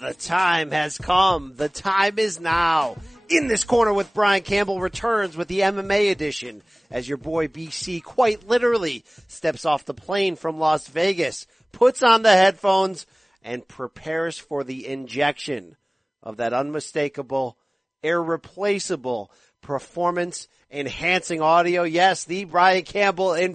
Yeah, the time has come. The time is now. In this corner with Brian Campbell returns with the MMA edition as your boy BC quite literally steps off the plane from Las Vegas, puts on the headphones and prepares for the injection of that unmistakable, irreplaceable performance enhancing audio. Yes, the Brian Campbell, in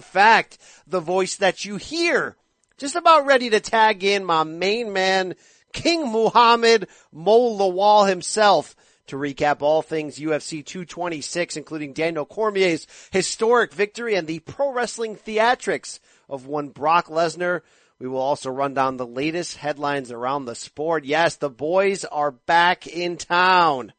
fact, the voice that you hear just about ready to tag in my main man, King Muhammed Mo Lawal himself to recap all things UFC 226, including Daniel Cormier's historic victory and the pro wrestling theatrics of one Brock Lesnar. We will also run down the latest headlines around the sport. Yes, the boys are back in town.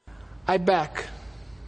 I back.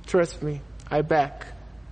Trust me, I back.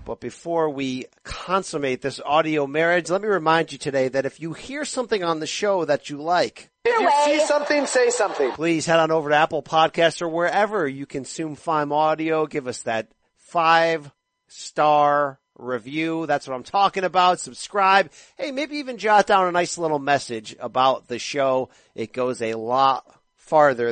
But before we consummate this audio marriage, let me remind you today that if you hear something on the show that you like, if you see something, say something. Please head on over to Apple Podcasts or wherever you consume fine audio. Give us that five star review. That's what I'm talking about. Subscribe. Hey, maybe even jot down a nice little message about the show. It goes a lot farther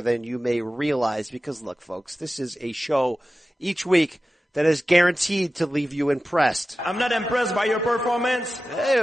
than you may realize because look, folks, this is a show each week that is guaranteed to leave you impressed. I'm not impressed by your performance. Hey,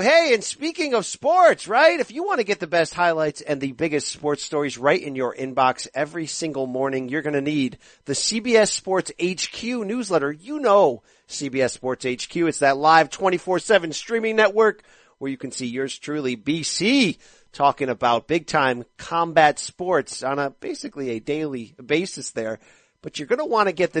hey, and speaking of sports, right? If you want to get the best highlights and the biggest sports stories right in your inbox every single morning, you're going to need the CBS Sports HQ newsletter. You know CBS Sports HQ. It's that live 24-7 streaming network where you can see yours truly, BC, talking about big time combat sports on a basically a daily basis there but you're going to want to get the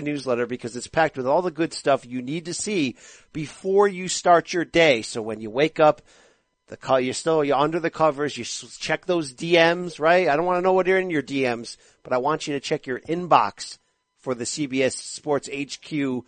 newsletter because it's packed with all the good stuff you need to see before you start your day. So when you wake up, the you're still, you're under the covers, you check those DMs, right? I don't want to know what are in your DMs, but I want you to check your inbox for the CBS Sports HQ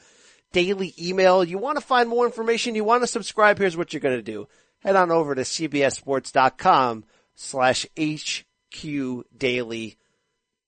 daily email. You want to find more information, you want to subscribe, here's what you're going to do. Head on over to cbssports.com slash HQ daily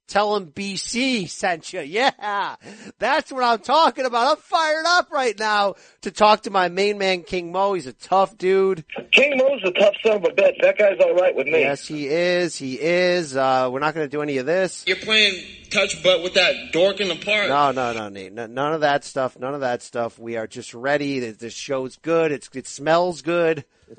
Tell him BC sent you. Yeah, that's what I'm talking about. I'm fired up right now to talk to my main man, King Mo. He's a tough dude. King Mo's a tough son of a bitch. That guy's all right with me. Yes, he is. He is. Uh, we're not going to do any of this. You're playing touch butt with that dork in the park. No, no, no, Nate. No, none of that stuff. None of that stuff. We are just ready. This show's good. It's, it smells good. It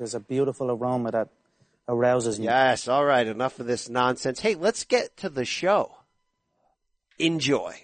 is a beautiful aroma that arouses me. Yes. All right. Enough of this nonsense. Hey, let's get to the show. Enjoy.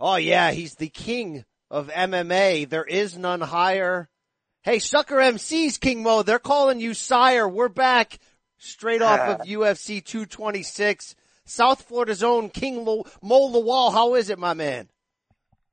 Oh yeah, he's the king of MMA. There is none higher. Hey, Sucker MCs, King Mo, they're calling you sire. We're back straight off of UFC 226. South Florida's own King Lo- Mo Lawal. How is it, my man?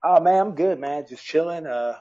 Oh man, I'm good, man. Just chilling. Uh,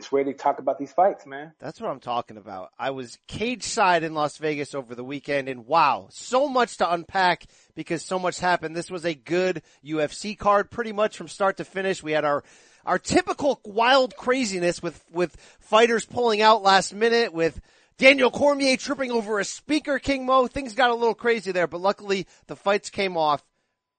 just ready to talk about these fights, man. That's what I'm talking about. I was cage side in Las Vegas over the weekend and wow, so much to unpack because so much happened. This was a good UFC card pretty much from start to finish. We had our our typical wild craziness with with fighters pulling out last minute with Daniel Cormier tripping over a speaker King Mo. Things got a little crazy there, but luckily the fights came off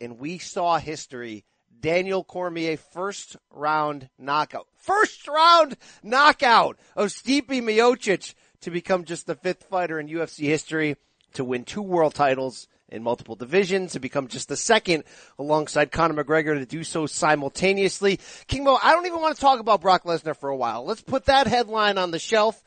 and we saw history Daniel Cormier first round knockout. First round knockout of Stipe Miocic to become just the fifth fighter in UFC history to win two world titles in multiple divisions, to become just the second alongside Conor McGregor to do so simultaneously. King Mo, I don't even want to talk about Brock Lesnar for a while. Let's put that headline on the shelf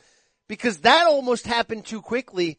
because that almost happened too quickly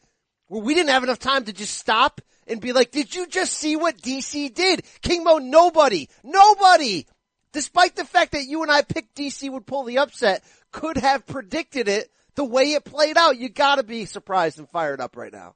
where we didn't have enough time to just stop and be like, did you just see what DC did? King Mo, nobody, nobody, despite the fact that you and I picked DC would pull the upset, could have predicted it the way it played out. You gotta be surprised and fired up right now.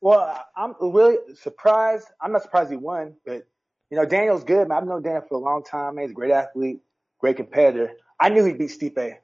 Well, I'm really surprised. I'm not surprised he won, but you know, Daniel's good, man. I've known Daniel for a long time. He's a great athlete, great competitor. I knew he'd beat Stipe.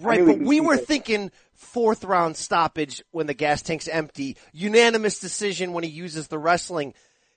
Right, but we were thinking fourth round stoppage when the gas tank's empty, unanimous decision when he uses the wrestling.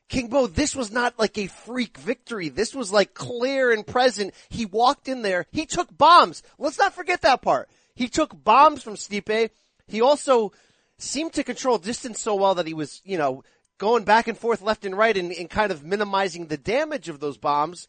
King Mo, this was not like a freak victory. This was like clear and present. He walked in there. He took bombs. Let's not forget that part. He took bombs from Stipe. He also seemed to control distance so well that he was, you know, going back and forth left and right and, and kind of minimizing the damage of those bombs.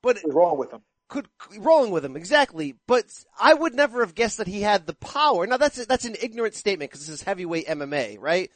But what's wrong with him? Could rolling with him exactly, but I would never have guessed that he had the power. Now that's that's an ignorant statement because this is heavyweight MMA, right?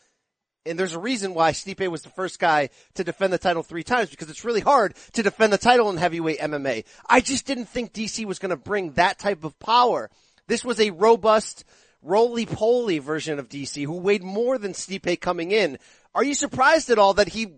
And there's a reason why Stipe was the first guy to defend the title three times because it's really hard to defend the title in heavyweight MMA. I just didn't think DC was going to bring that type of power. This was a robust, roly-poly version of DC who weighed more than Stipe coming in. Are you surprised at all that he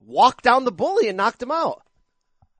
walked down the bully and knocked him out?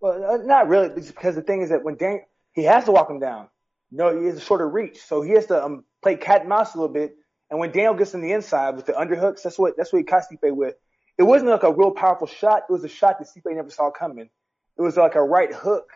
Well, uh, not really, because the thing is that when Dan, he has to walk him down. No, he has a shorter reach, so he has to um, play cat and mouse a little bit. And when Daniel gets in the inside with the underhooks, that's what that's what he caught Stipe with. It wasn't like a real powerful shot. It was a shot that Stipe never saw coming. It was like a right hook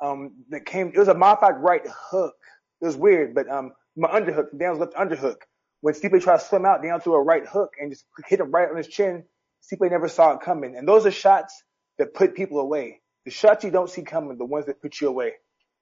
um, that came. It was a modified right hook. It was weird, but um, my underhook, Daniel's left underhook. When Stipe tried to swim out, Daniel threw a right hook and just hit him right on his chin. Stipe never saw it coming. And those are shots that put people away. The shots you don't see coming, the ones that put you away.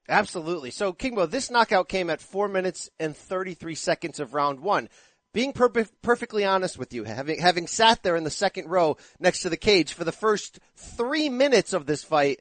Absolutely. So, King Mo, this knockout came at four minutes and 33 seconds of round one. Being per- perfectly honest with you, having, having sat there in the second row next to the cage for the first three minutes of this fight,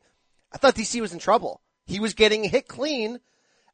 I thought DC was in trouble. He was getting hit clean.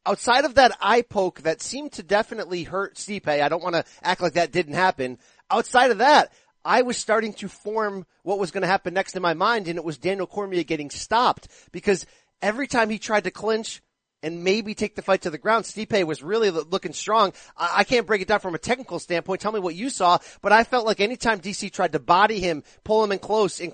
Outside of that eye poke that seemed to definitely hurt Stipe, I don't want to act like that didn't happen. Outside of that, I was starting to form what was going to happen next in my mind, and it was Daniel Cormier getting stopped because every time he tried to clinch and maybe take the fight to the ground, Stipe was really looking strong. I, I can't break it down from a technical standpoint. Tell me what you saw, but I felt like anytime DC tried to body him, pull him in close, and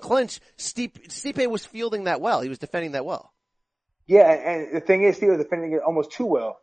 clinch, Stipe, Stipe was fielding that well. He was defending that well. Yeah, and the thing is, he was defending it almost too well.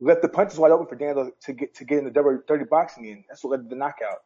Left the punches wide open for Daniel to get to get in the double dirty boxing in. That's what led to the knockout.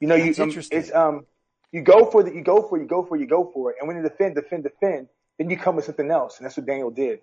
You know, That's you um, it's um you go for the you go for it, you go for it, you go for it, and when you defend, defend, defend, then you come with something else, and that's what Daniel did.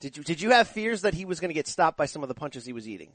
Did you did you have fears that he was going to get stopped by some of the punches he was eating?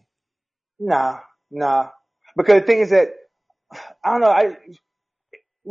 Nah, nah. Because the thing is that I don't know. I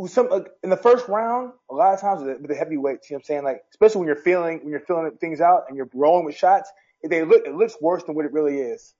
some uh, in the first round, a lot of times with the, the heavyweights, you know what I'm saying? Like especially when you're feeling when you're feeling things out and you're rolling with shots, they look it looks worse than what it really is.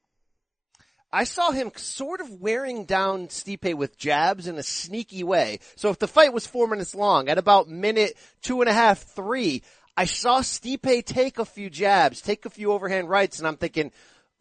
I saw him sort of wearing down Stipe with jabs in a sneaky way. So if the fight was four minutes long, at about minute two and a half, three, I saw Stipe take a few jabs, take a few overhand rights, and I'm thinking,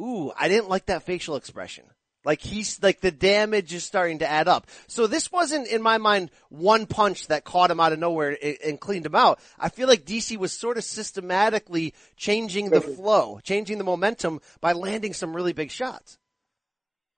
ooh, I didn't like that facial expression. Like he's, like the damage is starting to add up. So this wasn't, in my mind, one punch that caught him out of nowhere and, and cleaned him out. I feel like DC was sort of systematically changing the flow, changing the momentum by landing some really big shots.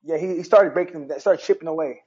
Yeah, he, he started breaking started chipping away.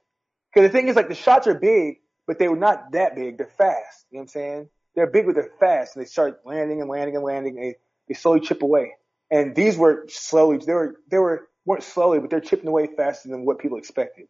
Cause the thing is like the shots are big, but they were not that big. They're fast. You know what I'm saying? They're big, but they're fast. And they start landing and landing and landing. And they, they slowly chip away. And these were slowly, they were, they were, weren't slowly, but they're chipping away faster than what people expected.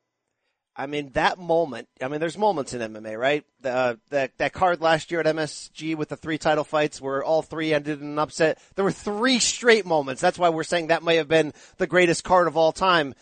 I mean, that moment, I mean, there's moments in MMA, right? The, uh, that, that card last year at MSG with the three title fights where all three ended in an upset. There were three straight moments. That's why we're saying that may have been the greatest card of all time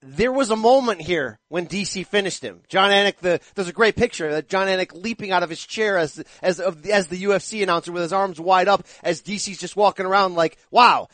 there was a moment here when DC finished him. Jon Anik, the, there's a great picture that Jon Anik leaping out of his chair as, as, as the UFC announcer with his arms wide up as DC's just walking around like, wow.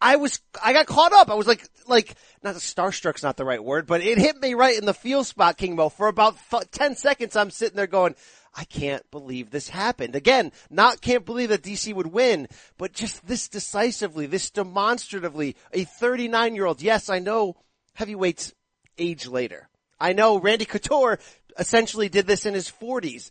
I, was, I got caught up. I was like, like, not starstruck's not the right word, but it hit me right in the feel spot, Kingmo. For about f- 10 seconds, I'm sitting there going, I can't believe this happened. Again, not can't believe that DC would win, but just this decisively, this demonstratively, a 39 year old. Yes, I know heavyweights age later. I know Randy Couture essentially did this in his 40s,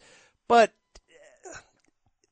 but uh,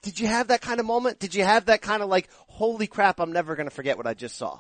did you have that kind of moment? Did you have that kind of like, holy crap, I'm never going to forget what I just saw?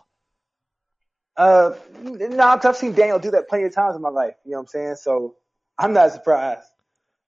Uh, no, I've seen Daniel do that plenty of times in my life. You know what I'm saying? So I'm not surprised.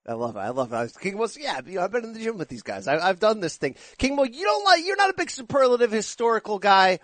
I love it. I love it. King was, yeah, you know, I've been in the gym with these guys. I, have done this thing. King Mo, you don't like, you're not a big superlative historical guy.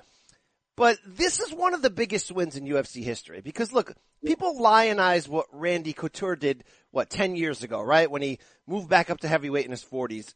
But this is one of the biggest wins in UFC history because look, people lionize what Randy Couture did, what, 10 years ago, right? When he moved back up to heavyweight in his 40s.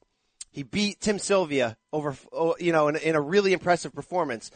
He beat Tim Sylvia over, oh, you know, in, in a really impressive performance.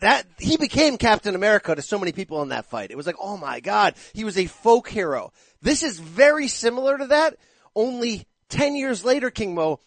That, he became Captain America to so many people in that fight. It was like, oh my God, he was a folk hero. This is very similar to that, only 10 years later, King Mo,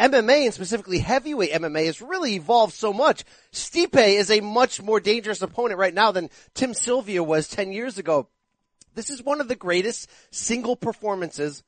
MMA and specifically heavyweight MMA has really evolved so much. Stipe is a much more dangerous opponent right now than Tim Sylvia was 10 years ago. This is one of the greatest single performances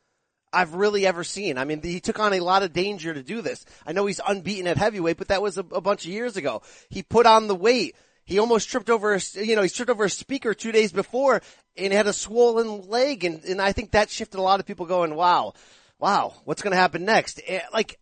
I've really ever seen. I mean, he took on a lot of danger to do this. I know he's unbeaten at heavyweight, but that was a, a bunch of years ago. He put on the weight. He almost tripped over, a, you know, he tripped over a speaker two days before and had a swollen leg. And, and I think that shifted a lot of people going, wow, wow, what's going to happen next? Eh, Like,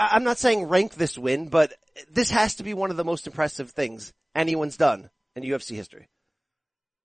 I'm not saying rank this win, but this has to be one of the most impressive things anyone's done in UFC history.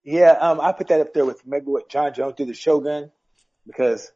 Yeah, um, I put that up there with maybe what Jon Jones did to Shogun, because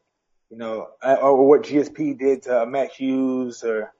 you know, or what GSP did to uh, Matt Hughes, or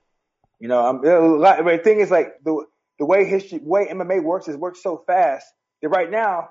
you know, um, lot, the thing is like the the way history, way MMA works is works so fast that right now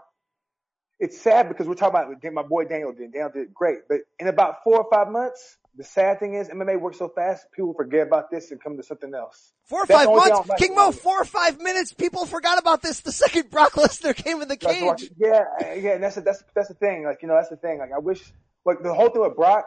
it's sad because we're talking about my boy Daniel did. Daniel did great, but in about four or five months, the sad thing is MMA works so fast, people forget about this and come to something else. Four or That's five the only thing I months, like King Mo, four or five minutes, people forgot about this the second Brock Lesnar came in the That's cage. Yeah, yeah, and that's the, that's that's the thing. Like you know, that's the thing. Like I wish, like the whole thing with Brock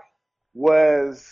was,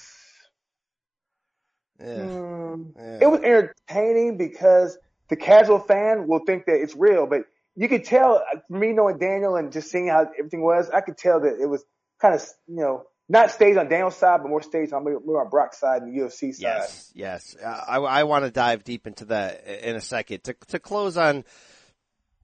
Yeah. mm, Yeah. it was entertaining because the casual fan will think that it's real, but you could tell uh, me knowing Daniel and just seeing how everything was, I could tell that it was kind of you know not staged on Daniel's side, but more staged on more on Brock's side and the UFC side. Yes, yes. I, I want to dive deep into that in a second. To, to close on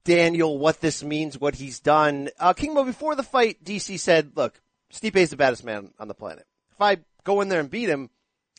Daniel, what this means, what he's done. Uh, King Mo, before the fight, DC said, look, Stipe is the baddest man on the planet. If I go in there and beat him,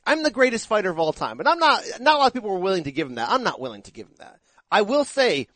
I'm the greatest fighter of all time. But I'm not, not a lot of people were willing to give him that. I'm not willing to give him that. I will say,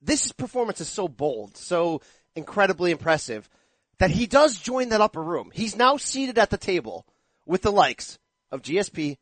this performance is so bold, so incredibly impressive that he does join that upper room. He's now seated at the table with the likes of GSP,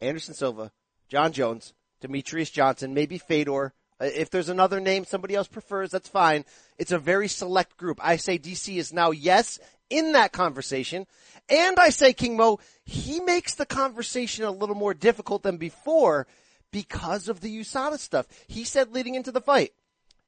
Anderson Silva, Jon Jones, Demetrious Johnson, maybe Fedor. Uh, If there's another name somebody else prefers, that's fine. It's a very select group. I say DC is now yes in that conversation. And I say King Mo, he makes the conversation a little more difficult than before because of the USADA stuff. He said leading into the fight,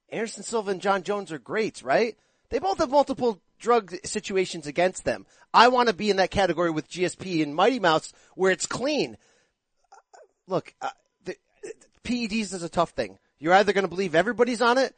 Anderson Silva and Jon Jones are greats, right? They both have multiple drug situations against them. I want to be in that category with GSP and Mighty Mouse where it's clean. Look, uh, the, PEDs is a tough thing. You're either going to believe everybody's on it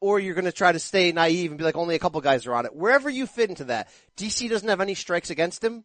or you're going to try to stay naive and be like only a couple guys are on it. Wherever you fit into that. DC doesn't have any strikes against him.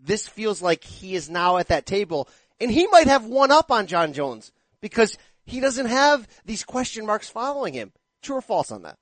This feels like he is now at that table and he might have one up on Jon Jones because he doesn't have these question marks following him. True or false on that?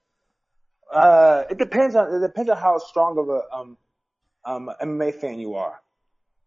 Uh, it depends on it depends on how strong of a um, um, MMA fan you are.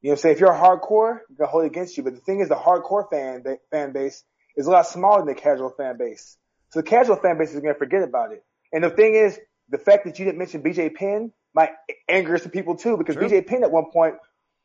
You know, say if you're a hardcore, can hold it against you. But the thing is, the hardcore fan ba- fan base is a lot smaller than the casual fan base. So the casual fan base is going to forget about it. And the thing is, the fact that you didn't mention BJ Penn might anger some people too, because True. BJ Penn at one point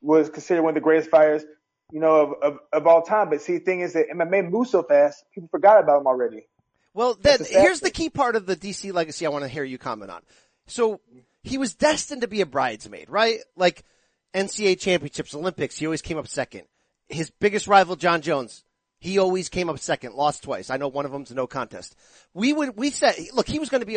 was considered one of the greatest fighters, you know, of, of, of all time. But see, the thing is that MMA moves so fast, people forgot about him already. Well, then That's a sad here's the key part of the DC legacy I want to hear you comment on. So he was destined to be a bridesmaid, right? Like NCAA championships, Olympics, he always came up second. His biggest rival, Jon Jones, he always came up second, lost twice. I know one of them's no contest. We would, we said, look, he was going to be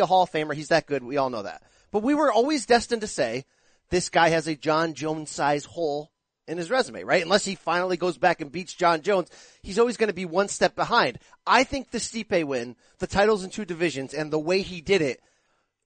a Hall of Famer. He's that good. We all know that. But we were always destined to say, this guy has a Jon Jones size hole in his resume, right? Unless he finally goes back and beats Jon Jones, he's always going to be one step behind. I think the Stipe win, the titles in two divisions, and the way he did it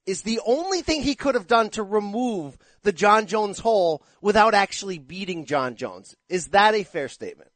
is the only thing he could have done to remove the Jon Jones hole without actually beating Jon Jones. Is that a fair statement?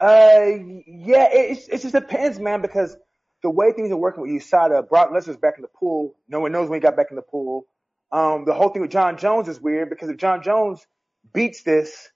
Uh, yeah, it, it just depends, man, because the way things are working with USADA, Brock Lesnar's back in the pool. No one knows when he got back in the pool. Um, the whole thing with Jon Jones is weird because if Jon Jones beats this,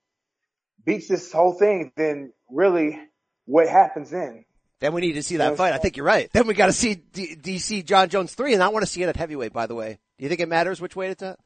beats this whole thing, then really what happens then? Then we need to see that Yes. fight. I think you're right. Then we got to see D- DC Jon Jones three, and I want to see it at heavyweight. By the way, do you think it matters which weight it's at?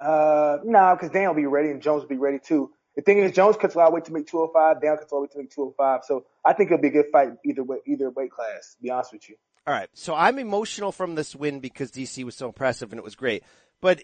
Uh, no, because Dan will be ready and Jones will be ready too. The thing is, Jones cuts a lot of weight to make 205. Dan cuts a lot of weight to make 205. So I think it'll be a good fight either way, either weight class. To be honest with you. All right. So I'm emotional from this win because DC was so impressive and it was great. But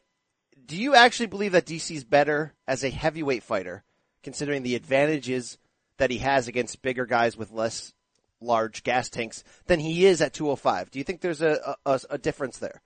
do you actually believe that DC's better as a heavyweight fighter, considering the advantages that he has against bigger guys with less large gas tanks than he is at 205? Do you think there's a, a, a difference there?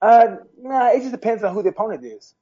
Uh, nah, it just depends on who the opponent is.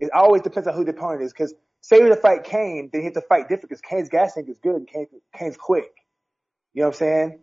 It always depends on who the opponent is. Because say the fight Cain, then he has to fight different. Because Cain's gas tank is good and Cain, Cain's quick. You know what I'm saying?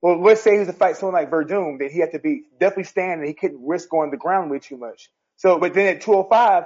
Well, let's say he was to fight someone like Werdum, then he had to be definitely standing. he couldn't risk going to the ground way too much. So, but then at 205,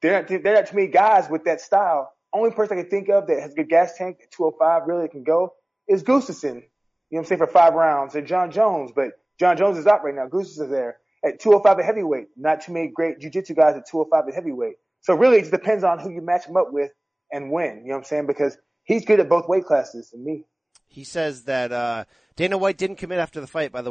There there aren't too many guys with that style. Only person I can think of that has a good gas tank at 205 really can go is Gustafsson. You know what I'm saying for five rounds and Jon Jones, but Jon Jones is out right now. Gustafsson's there at 205 at heavyweight. Not too many great jiu-jitsu guys at 205 at heavyweight. So really, it just depends on who you match him up with and when. You know what I'm saying? Because he's good at both weight classes. And me. He says that uh, Dana White didn't commit after the fight. By the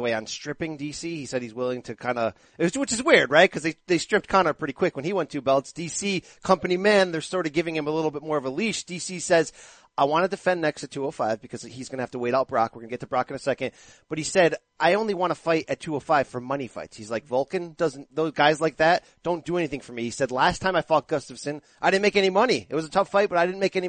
way, on stripping DC, he said he's willing to kind of, which is weird, right? Because they they stripped Conor pretty quick when he won two belts. DC company man, they're sort of giving him a little bit more of a leash. DC says. I want to defend next at 205 because he's going to have to wait out Brock. We're going to get to Brock in a second. But he said, I only want to fight at 205 for money fights. He's like, Volkan doesn't, those guys like that don't do anything for me. He said, last time I fought Gustafsson, I didn't make any money. It was a tough fight, but I didn't make any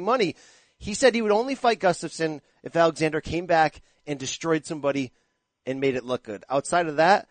money. He said he would only fight Gustafsson if Alexander came back and destroyed somebody and made it look good. Outside of that,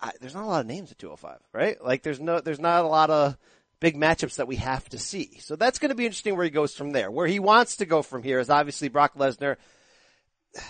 I, there's not a lot of names at 205, right? Like there's no, there's not a lot of big matchups that we have to see. So that's going to be interesting where he goes from there. Where he wants to go from here is obviously Brock Lesnar.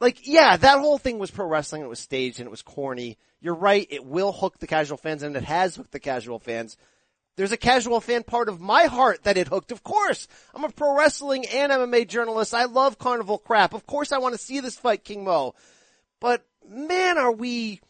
Like, yeah, that whole thing was pro wrestling. It was staged and it was corny. You're right. It will hook the casual fans and it has hooked the casual fans. There's a casual fan part of my heart that it hooked. Of course, I'm a pro wrestling and MMA journalist. I love carnival crap. Of course I want to see this fight, King Mo. But man, are we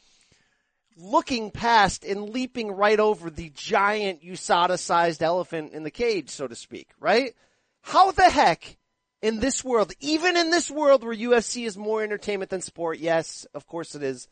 looking past and leaping right over the giant USADA sized elephant in the cage, so to speak, right? How the heck in this world, even in this world where UFC is more entertainment than sport, yes, of course it is,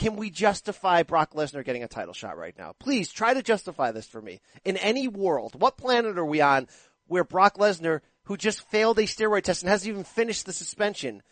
can we justify Brock Lesnar getting a title shot right now? Please try to justify this for me. In any world, what planet are we on where Brock Lesnar, who just failed a steroid test and hasn't even finished the suspension,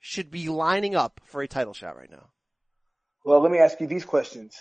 should be lining up for a title shot right now? Well, let me ask you these questions.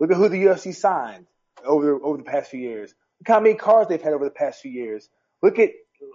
Look at who the UFC signed over over the past few years. Look how many cars they've had over the past few years. Look at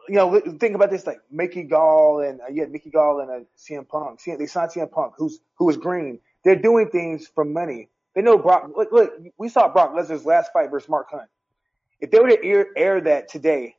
you know think about this like Mickey Gall and uh, yeah Mickey Gall and uh, CM Punk. They signed CM Punk, who's who was green. They're doing things for money. They know Brock. Look, look, we saw Brock Lesnar's last fight versus Mark Hunt. If they were to air, air that today,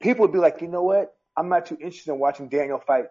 people would be like, you know what? I'm not too interested in watching Daniel fight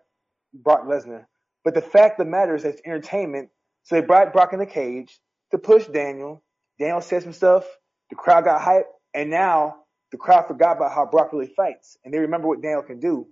Brock Lesnar. But the fact of the matter is, it's entertainment. So they brought Brock in the cage to push Daniel. Daniel said some stuff. The crowd got hyped, and now the crowd forgot about how Brock really fights, and they remember what Daniel can do.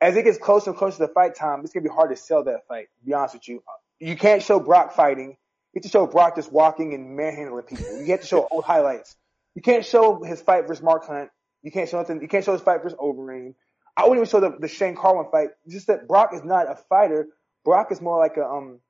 As it gets closer and closer to fight time, it's gonna be hard to sell that fight. To be honest with you, you can't show Brock fighting. You have to show Brock just walking and manhandling people. You have to show old highlights. You can't show his fight versus Mark Hunt. You can't show nothing. You can't show his fight versus Overeem. I wouldn't even show the, the Shane Carwin fight. Just that Brock is not a fighter. Brock is more like a um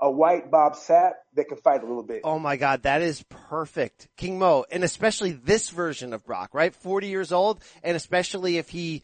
a white Bob Sapp that can fight a little bit. Oh my God, that is perfect, King Mo, and especially this version of Brock, right? Forty years old, and especially if he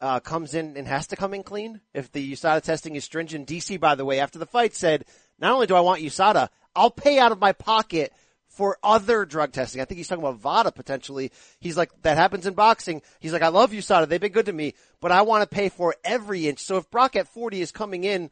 uh, comes in and has to come in clean. If the USADA testing is stringent, DC, by the way, after the fight said, not only do I want USADA, I'll pay out of my pocket for other drug testing. I think he's talking about VADA potentially. He's like, that happens in boxing. He's like, I love USADA. They've been good to me, but I want to pay for every inch. So if Brock at 40 is coming in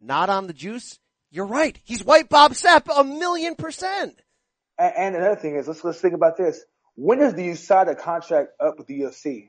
not on the juice, you're right. He's white Bob Sapp a million percent. And, and another thing is, let's, let's think about this. When is the USADA contract up with the UFC?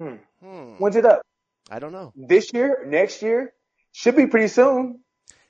Hmm. Hmm. When's it up? I don't know. This year? Next year? Should be pretty soon.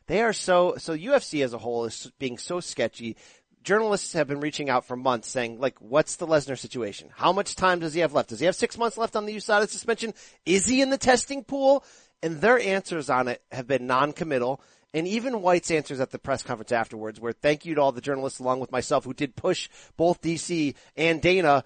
They are so, so UFC as a whole is being so sketchy. Journalists have been reaching out for months saying, like, what's the Lesnar situation? How much time does he have left? Does he have six months left on the USADA suspension? Is he in the testing pool? And their answers on it have been non-committal. And even White's answers at the press conference afterwards, where thank you to all the journalists along with myself who did push both DC and Dana.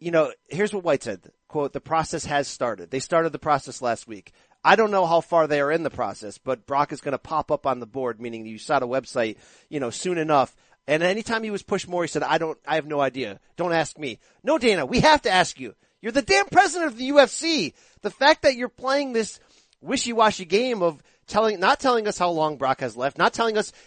You know, here's what White said, quote, the process has started. They started the process last week. I don't know how far they are in the process, but Brock is going to pop up on the board, meaning you saw the USADA website, you know, soon enough. And anytime he was pushed more, he said, I don't, I have no idea. Don't ask me. No, Dana, we have to ask you. You're the damn president of the UFC. The fact that you're playing this wishy-washy game of telling, not telling us how long Brock has left, not telling us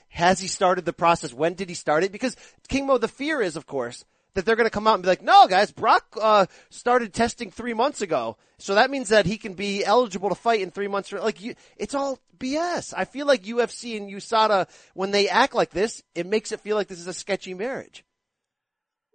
has he started the process, when did he start it? Because King Mo, the fear is, of course, that they're going to come out and be like, no, guys, Brock uh, started testing three months ago, so that means that he can be eligible to fight in three months. Like, you, it's all BS. I feel like UFC and USADA, when they act like this, it makes it feel like this is a sketchy marriage.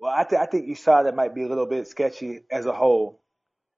Well, I, th- I think USADA might be a little bit sketchy as a whole.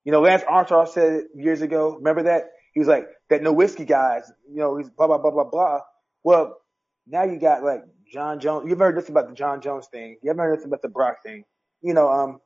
You know, Lance Armstrong said it years ago. Remember that? He was like, that no whiskey guys, you know, he's blah, blah, blah, blah, blah. Well, now you got like Jon Jones. You've heard this about the Jon Jones thing. You haven't heard this about the Brock thing. You know, um,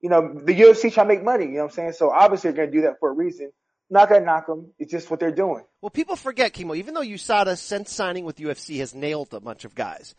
you know, the UFC trying to make money. You know what I'm saying? So obviously they're going to do that for a reason. Not going to knock them. It's just what they're doing. Well, people forget, Kimo, even though USADA since signing with UFC has nailed a bunch of guys,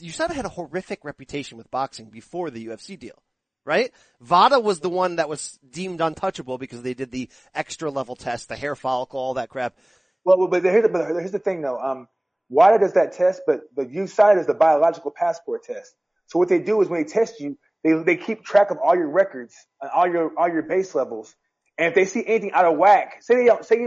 USADA had a horrific reputation with boxing before the UFC deal. Right? VADA was the one that was deemed untouchable because they did the extra level test, the hair follicle, all that crap. Well, but here's the, but here's the thing though. Um, WADA does that test, but the USADA is the biological passport test. So what they do is when they test you, they they keep track of all your records and all your all your base levels. And if they see anything out of whack, say they don't say you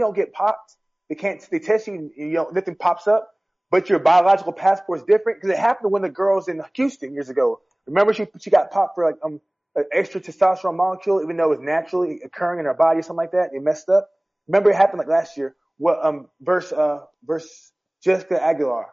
don't get popped, they can't they test you and you know nothing pops up, but your biological passport is different because it happened when the girls in Houston years ago. Remember she she got popped for like um an extra testosterone molecule, even though it was naturally occurring in her body or something like that. They messed up. Remember it happened like last year. What um versus uh versus Jessica Aguilar.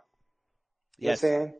You Yes. know what I'm saying?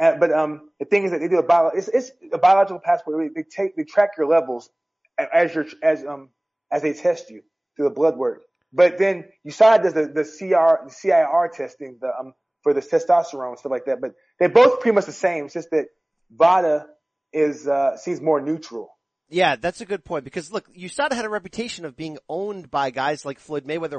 And, but um, the thing is that they do a bio, it's, it's a biological passport. They, take, they track your levels as your, as um, as they test you through the blood work. But then USADA does the, the CR, the CIR testing, the, um, for the testosterone and stuff like that. But they're both pretty much the same. It's just that VADA is, uh, seems more neutral. Yeah, that's a good point because look, USADA had a reputation of being owned by guys like Floyd Mayweather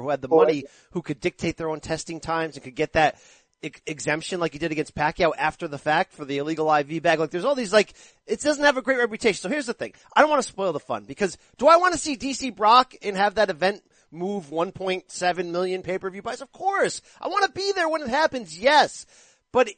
who had the money, who could dictate their own testing times and could get that ex- exemption like he did against Pacquiao after the fact for the illegal IV bag. Like there's all these like, it doesn't have a great reputation. So here's the thing. I don't want to spoil the fun because do I want to see DC Brock and have that event move 1.7 million pay-per-view buys? Of course. I want to be there when it happens. Yes. But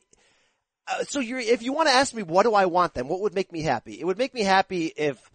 uh, so you're, if you want to ask me, what do I want then? What would make me happy? It would make me happy if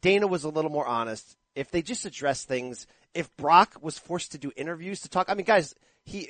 Dana was a little more honest. If they just addressed things, if Brock was forced to do interviews to talk, I mean, guys, he,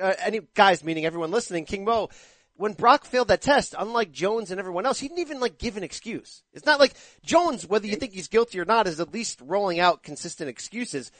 uh, any guys, meaning everyone listening, King Mo, when Brock failed that test, unlike Jones and everyone else, he didn't even like give an excuse. It's not like Jones, whether you think he's guilty or not, is at least rolling out consistent excuses.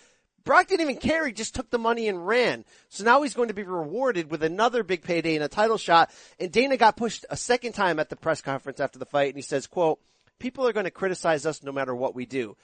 Brock didn't even care. He just took the money and ran. So now he's going to be rewarded with another big payday and a title shot. And Dana got pushed a second time at the press conference after the fight and he says, quote, people are going to criticize us no matter what we do.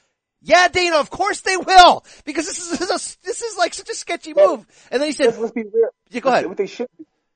Yeah, Dana, of course they will, because this is a, this is like such a sketchy move. And then he said, Let's, be real. Yeah, go ahead. What they should,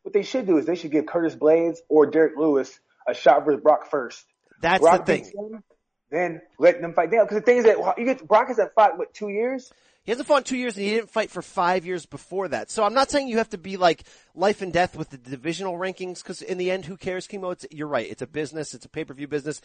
what they should do is they should give Curtis Blaydes or Derrick Lewis a shot versus Brock first. that's Brock the thing. him, then let them fight down. Because the thing is that you get Brock has fight what two years. He hasn't fought in two years and he didn't fight for five years before that. So I'm not saying you have to be like life and death with the divisional rankings because in the end, who cares, Chemo? It's, you're right. It's a business. It's a pay-per-view business.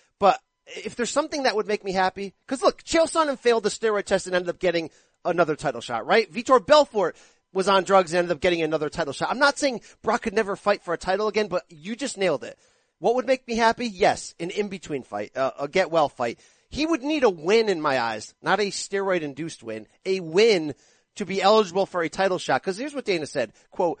But if there's something that would make me happy, because look, Chael Sonnen failed the steroid test and ended up getting another title shot, right? Vitor Belfort was on drugs and ended up getting another title shot. I'm not saying Brock could never fight for a title again, but you just nailed it. What would make me happy? Yes, an in-between fight, uh, a get well fight. He would need a win in my eyes, not a steroid induced win, a win to be eligible for a title shot. Cause here's what Dana said, quote,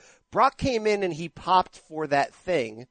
Brock came in and he popped for that thing.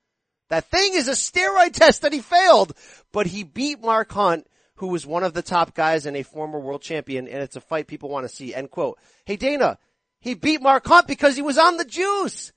That thing is a steroid test that he failed, but he beat Mark Hunt, who was one of the top guys and a former world champion, and it's a fight people want to see, end quote. Hey Dana, he beat Mark Hunt because he was on the juice.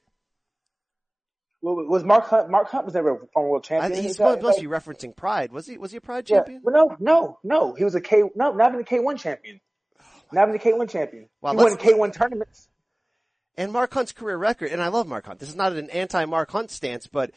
Well, was Mark Hunt? Mark Hunt was never a former world I champion. think he's supposed to be referencing Pride. Was he? Was he a Pride Yeah. champion? Well, no, no, no. He was a K. No, not even a K one champion. Not even a K one champion. Wow, he won K one tournaments. And Mark Hunt's career record, and I love Mark Hunt. This is not an anti-Mark Hunt stance, but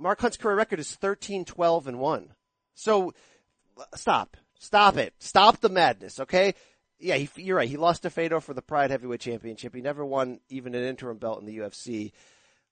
Mark Hunt's career record is 13, 12, and 1. So, stop. Stop it. Stop the madness, okay? Yeah, he, you're right. He lost to Fedor for the Pride Heavyweight Championship. He never won even an interim belt in the UFC.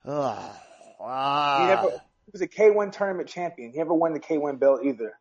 Ugh. He Ah. never. He was a K one tournament champion. He never won the K one belt either.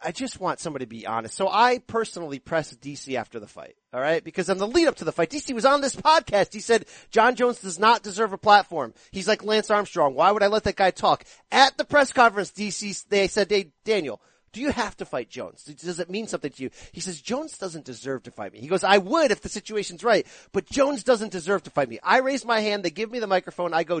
I just want somebody to be honest. So I personally pressed DC after the fight, all right? Because on the lead up to the fight, DC was on this podcast. He said Jon Jones does not deserve a platform. He's like Lance Armstrong. Why would I let that guy talk? At the press conference, DC they said, "Hey, Daniel, do you have to fight Jones? Does it mean something to you?" He says Jones doesn't deserve to fight me. He goes, "I would if the situation's right, but Jones doesn't deserve to fight me." I raise my hand. They give me the microphone. I go,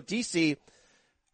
DC.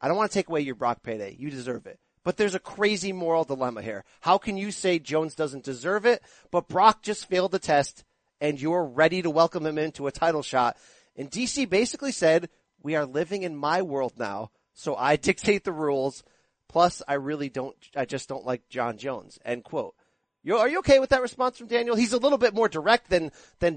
I don't want to take away your Brock payday. You deserve it. But there's a crazy moral dilemma here. How can you say Jones doesn't deserve it, but Brock just failed the test and you're ready to welcome him into a title shot? And DC basically said, we are living in my world now, so I dictate the rules. Plus, I really don't, I just don't like Jon Jones. End quote. You, are you okay with that response from Daniel? He's a little bit more direct than, than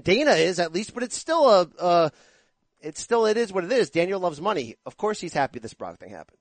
Dana is at least, but it's still a, a it's still it is what it is. Daniel loves money. Of course, he's happy this Brock thing happened.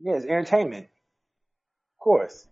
Yeah, it's entertainment. Of course.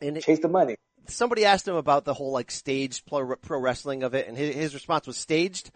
And it, Chase the money. somebody asked him about the whole like staged pro, pro wrestling of it, and his, his response was staged.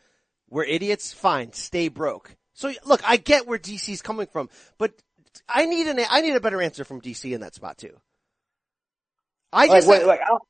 We're idiots. Fine, stay broke. So look, I get where DC's coming from, but I need an I need a better answer from DC in that spot too. I Like, just wait, like, don't,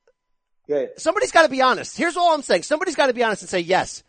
yeah. somebody's got to be honest. Here's all I'm saying: somebody's got to be honest and say yes.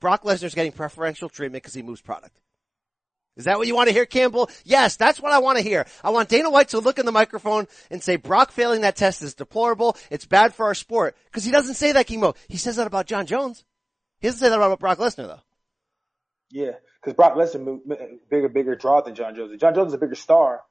Brock Lesnar's getting preferential treatment because he moves product. Is that what you want to hear, Campbell? Yes, that's what I want to hear. I want Dana White to look in the microphone and say Brock failing that test is deplorable. It's bad for our sport. Because he doesn't say that, Kimo. He says that about Jon Jones. He doesn't say that about Brock Lesnar, though. Yeah, because Brock Lesnar bigger, bigger draw than Jon Jones. Jon Jones is a bigger star,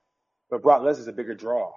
but Brock Lesnar is a bigger draw.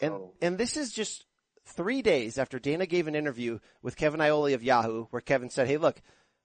And So- and this is just three days after Dana gave an interview with Kevin Iole of Yahoo, where Kevin said, "Hey, look,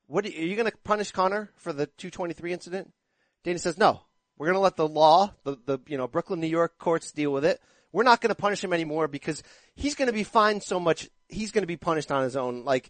what are you going to punish Conor for the 223 incident?" Dana says, "No, we're going to let the law, the the you know Brooklyn, New York courts deal with it. We're not going to punish him anymore because he's going to be fined so much. He's going to be punished on his own. Like,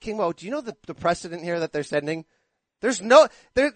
Kingmo, do you know the the precedent here that they're sending? There's no there."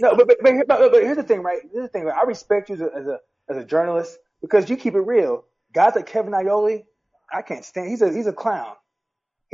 No, but but, but, but, here's the thing, right? Here's the thing. Right? I respect you as a, as a as a journalist because you keep it real. Guys like Kevin Iole, I can't stand. He's a he's a clown.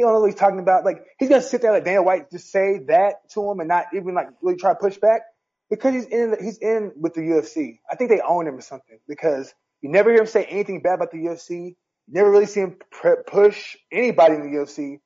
He don't know what he's talking about. Like he's gonna sit there like Dana White just say that to him and not even like really try to push back because he's in he's in with the UFC. I think they own him or something because you never hear him say anything bad about the UFC. You never really see him push anybody in the UFC.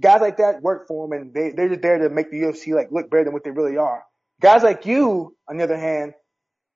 Guys like that work for him and they they're just there to make the UFC like look better than what they really are. Guys like you, on the other hand,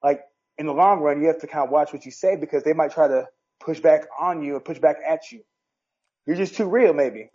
like in the long run, you have to kind of watch what you say because they might try to push back on you and push back at you. You're just too real, maybe.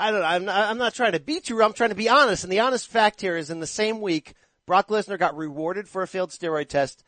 I don't know. I'm not, I'm not trying to beat you. I'm trying to be honest. And the honest fact here is in the same week, Brock Lesnar got rewarded for a failed steroid test.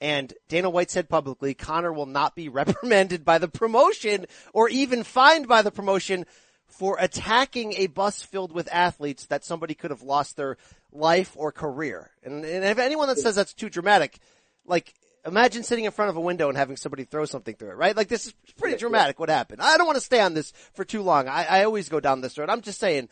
And Dana White said publicly, Conor will not be reprimanded by the promotion or even fined by the promotion for attacking a bus filled with athletes that somebody could have lost their life or career. And, and if anyone that says that's too dramatic, like imagine sitting in front of a window and having somebody throw something through it, right? Like this is pretty dramatic what happened. I don't want to stay on this for too long. I, I always go down this road. I'm just saying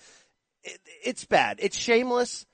it, it's bad. It's shameless.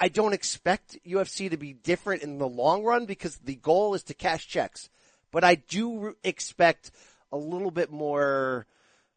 I don't expect UFC to be different in the long run because the goal is to cash checks. But I do expect a little bit more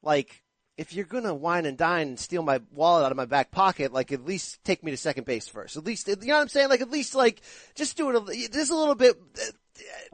like if you're gonna wine and dine and steal my wallet out of my back pocket, like at least take me to second base first. At least, you know what I'm saying? Like at least like just do it a, just a little bit.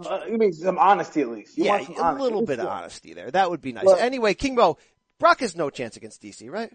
Uh, you mean some honesty at least? You yeah, want some a honesty. little bit of honesty there. That would be nice. Well- anyway, King Mo, Brock has no chance against DC, right?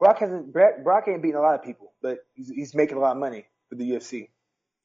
Brock hasn't. Brock, Brock ain't beating a lot of people, but he's, he's making a lot of money for the UFC.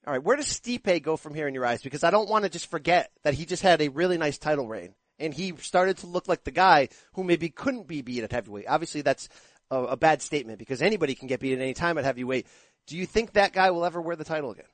All right, where does Stipe go from here in your eyes? Because I don't want to just forget that he just had a really nice title reign, and he started to look like the guy who maybe couldn't be beat at heavyweight. Obviously, that's a, a bad statement because anybody can get beat at any time at heavyweight. Do you think that guy will ever wear the title again?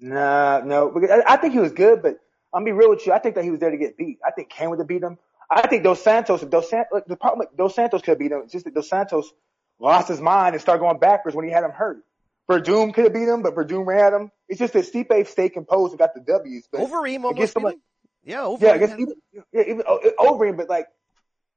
Nah, no. Because I, I think he was good, but I'm be real with you. I think that he was there to get beat. I think Cain would have beat him. I think Dos Santos, Dos Santos, look, the problem, Dos Santos could have beat him. It's just that Dos Santos lost his mind and started going backwards when he had him hurt. Werdum could have beat him, but Werdum ran at him. It's just that Stipe stayed composed and got the W's. But Overeem almost beat him? Yeah, Overeem. Yeah, I guess even, yeah, even o- over him, but like,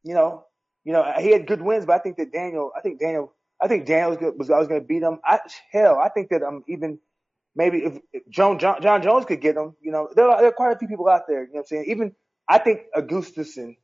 you know, you know, he had good wins, but I think that Daniel, I think Daniel, I think Daniel was, good, was always going to beat him. I, hell, I think that um even maybe if, if John, John Jon Jones could get him, you know, there are, there are quite a few people out there. You know what I'm saying? Even I think Augustusson,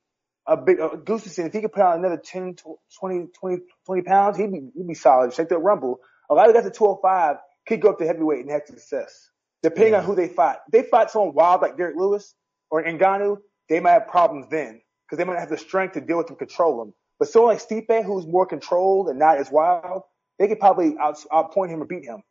a big uh, Augustusson, if he could put on another 10, 20, 20, 20 pounds, he'd be he'd be solid. Shake that rumble. A lot of guys at 205 could go up to heavyweight and have success, depending on who they fought. If they fought someone wild like Derrick Lewis or Ngannou, they might have problems then because they might have the strength to deal with them, control them. But someone like Stipe, who's more controlled and not as wild, they could probably out, outpoint him or beat him.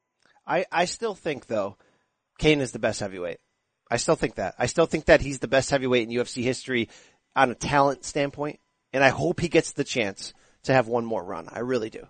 I, I still think though, Cain is the best heavyweight. I still think that. I still think that he's the best heavyweight in UFC history on a talent standpoint, and I hope he gets the chance to have one more run. I really do.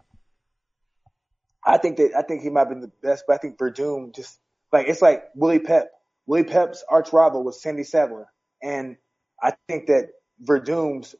I think that I think he might have been the best, but I think Werdum just like it's like Willie Pep. Willie Pep's arch rival was Sandy Saddler, and I think that Werdum's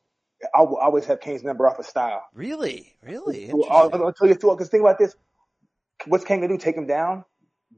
I will always have Cain's number off of style. Really, really. I'll, tell you through because think about this: what's Cain gonna do? Take him down?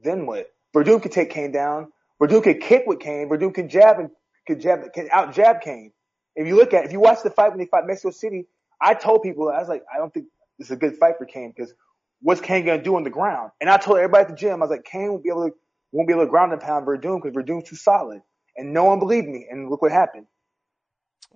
Then what? Werdum could take Cain down. Werdum could kick with Cain. Werdum can jab and could jab can out jab Cain. If you look at if you watch the fight when they fought Mexico City, I told people, I was like, I don't think this is a good fight for Cain because what's Cain going to do on the ground? And I told everybody at the gym, I was like, Cain won't be able to, won't be able to ground and pound Werdum because Werdum's too solid. And no one believed me. And look what happened.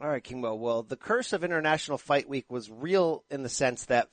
All right, King Mo. Well, the curse of International Fight Week was real in the sense that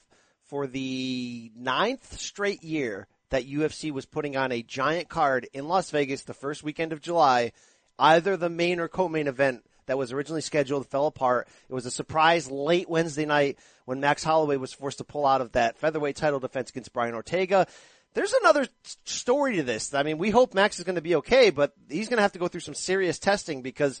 for the ninth straight year that UFC was putting on a giant card in Las Vegas the first weekend of July, either the main or co-main event that was originally scheduled fell apart. It was a surprise late Wednesday night when Max Holloway was forced to pull out of that featherweight title defense against Brian Ortega. There's another story to this. I mean, we hope Max is going to be okay, but he's going to have to go through some serious testing because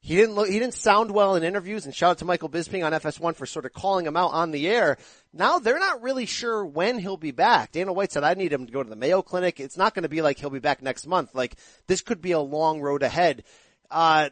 he didn't look, he didn't sound well in interviews and shout out to Michael Bisping on FS1 for sort of calling him out on the air. Now they're not really sure when he'll be back. Dana White said, I need him to go to the Mayo Clinic. It's not going to be like he'll be back next month. Like this could be a long road ahead. Uh,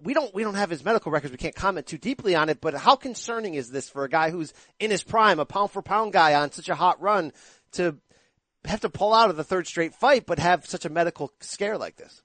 we don't, we don't have his medical records. We can't comment too deeply on it, but how concerning is this for a guy who's in his prime, a pound for pound guy on such a hot run to have to pull out of the third straight fight, but have such a medical scare like this?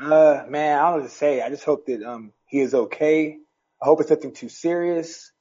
Uh, man, I don't know to say. I just hope that, um, he is okay. I hope it's nothing too serious.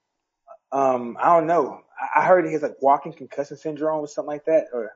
Um, I don't know. I, I heard he has like walking concussion syndrome or something like that. Or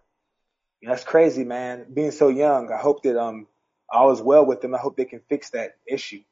you know, that's crazy, man. Being so young, I hope that um all is well with him. I hope they can fix that issue.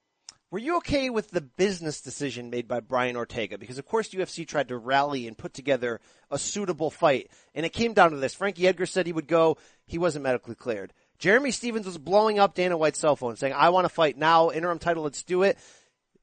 Were you okay with the business decision made by Brian Ortega? Because of course UFC tried to rally and put together a suitable fight, and it came down to this. Frankie Edgar said he would go. He wasn't medically cleared. Jeremy Stephens was blowing up Dana White's cell phone saying, I want to fight now, interim title, let's do it.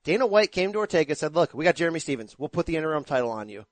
Dana White came to Ortega said, look, we got Jeremy Stephens. We'll put the interim title on you.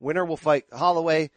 Winner will fight Holloway.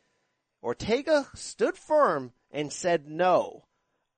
Ortega stood firm and said, no,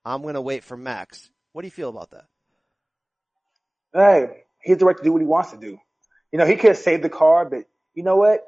I'm going to wait for Max. What do you feel about that? Hey, he has the right to do what he wants to do. You know, he could have saved the card, but you know what?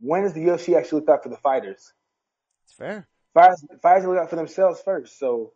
When does the UFC actually look out for the fighters? It's fair. Fighters, fighters look out for themselves first. So,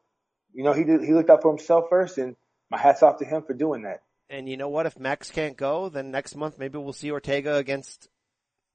you know, he did, he looked out for himself first, and my hat's off to him for doing that. And you know what? If Max can't go, then next month maybe we'll see Ortega against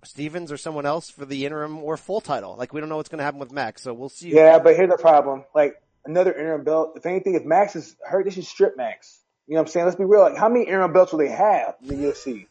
Stephens or someone else for the interim or full title. Like we don't know what's going to happen with Max, so we'll see. Yeah, but here's the problem. Like another interim belt. If anything, if Max is hurt, they should strip Max. You know what I'm saying? Let's be real. Like how many Aaron belts will they have in the UFC?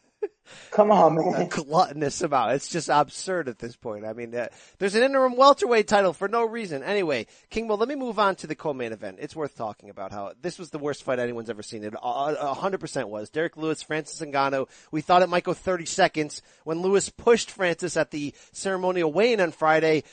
Come on, a man. gluttonous amount. It's just absurd at this point. I mean, uh, there's an interim welterweight title for no reason. Anyway, King, Kingmo, let me move on to the co-main event. It's worth talking about how this was the worst fight anyone's ever seen. It a hundred percent was. Derrick Lewis, Francis Ngannou. We thought it might go 30 seconds when Lewis pushed Francis at the ceremonial weigh-in on Friday.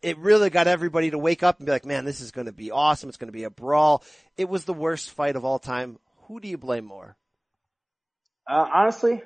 It really got everybody to wake up and be like, man, this is going to be awesome. It's going to be a brawl. It was the worst fight of all time. Who do you blame more? Uh, honestly,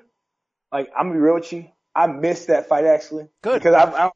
like I'm gonna be real with you. I missed that fight actually. Good. Because I'm, I'm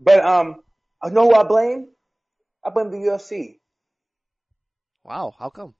but um, I know who I blame. I blame the UFC. Wow, how come?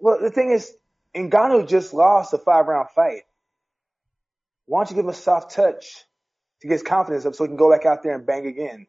Well, the thing is, Ngannou just lost a five round fight. Why don't you give him a soft touch to get his confidence up so he can go back out there and bang again?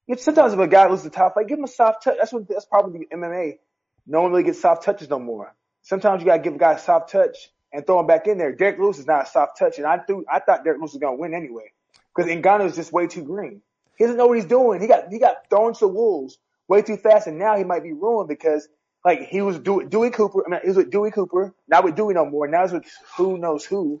Sometimes if a guy loses a top fight, give him a soft touch. That's what that's probably the MMA. No one really gets soft touches no more. Sometimes you gotta give a guy a soft touch and throw him back in there. Derrick Lewis is not a soft touch, and I threw, I thought Derrick Lewis was gonna win anyway because Ngannou is just way too green. He doesn't know what he's doing. He got he got thrown to the wolves way too fast, and now he might be ruined because like he was Dewey, Dewey Cooper. I mean, he was with Dewey Cooper, not with Dewey no more. Now he's with who knows who,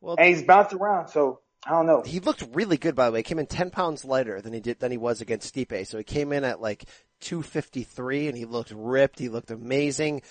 Well, and he's bounced around. So I don't know. he looked really good by the way. He came in 10 pounds lighter than he did, than he was against Stipe. So he came in at like 253 and he looked ripped. He looked amazing.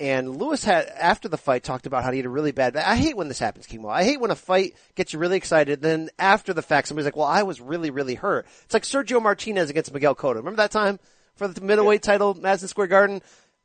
And Lewis had, after the fight, talked about how he had a really bad, I hate when this happens, King Mo. I hate when a fight gets you really excited, then after the fact, somebody's like, well, I was really, really hurt. It's like Sergio Martinez against Miguel Cotto. Remember that time for the middleweight title, Madison Square Garden?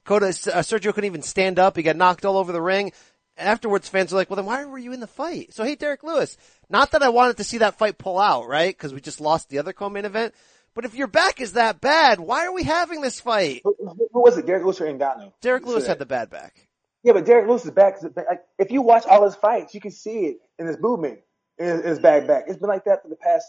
Cotto, uh, Sergio couldn't even stand up. He got knocked all over the ring. Afterwards, fans are like, well, then why were you in the fight? So, hey, Derrick Lewis, not that I wanted to see that fight pull out, right? Cause we just lost the other co-main event. But if your back is that bad, why are we having this fight? Who, who was it? Derrick Lewis or Ngannou? Derrick Lewis had the bad back. Yeah, but Derrick Lewis is back. Like, if you watch all his fights, you can see it in his movement, in his, in his back back. It's been like that for the past,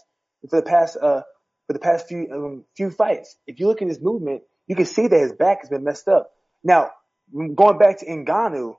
for the past, uh, for the past few, um, few fights. If you look at his movement, you can see that his back has been messed up. Now, going back to Ngannou,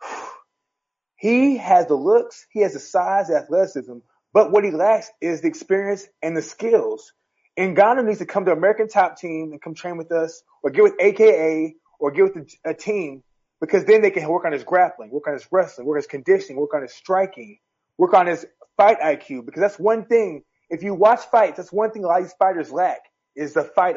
he has the looks, he has the size, the athleticism, but what he lacks is the experience and the skills. Ngannou needs to come to American Top Team and come train with us, or get with AKA, or get with a, a team, because then they can work on his grappling, work on his wrestling, work on his conditioning, work on his striking, work on his fight IQ because that's one thing. If you watch fights, that's one thing a lot of these fighters lack is the fight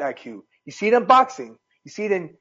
IQ. You see it in boxing, you see it in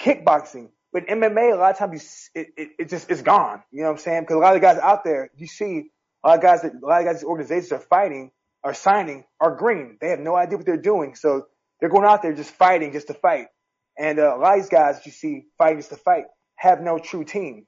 kickboxing, but MMA a lot of times you, it, it, it just it's gone. You know what I'm saying? Because a lot of the guys out there, you see a lot of guys that a lot of guys organizations are fighting are signing are green. They have no idea what they're doing, so they're going out there just fighting just to fight. And uh, a lot of these guys that you see fighting just to fight have no true team.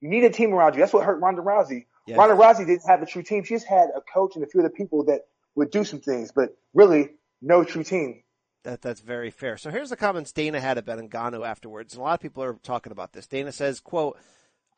You need a team around you. That's what hurt Ronda Rousey. Yes. Ronda Rousey didn't have a true team. She just had a coach and a few other people that would do some things, but really no true team. That that's very fair. So here's the comments Dana had about Ngannou afterwards, and a lot of people are talking about this. Dana says, "quote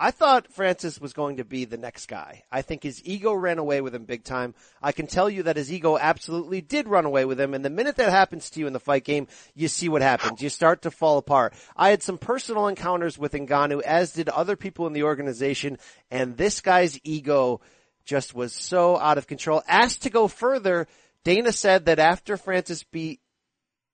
I thought Francis was going to be the next guy. I think his ego ran away with him big time. I can tell you that his ego absolutely did run away with him. And the minute that happens to you in the fight game, you see what happens. You start to fall apart. I had some personal encounters with Ngannou, as did other people in the organization, and this guy's ego just was so out of control. Asked to go further, Dana said that after Francis beat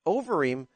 Overeem,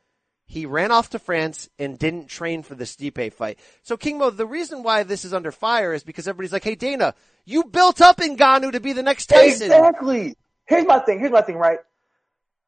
he ran off to France and didn't train for the Stipe fight. So King Mo, the reason why this is under fire is because everybody's like, hey Dana, you built up Ngannou to be the next Tyson. Exactly. Here's my thing. Here's my thing, right?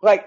Like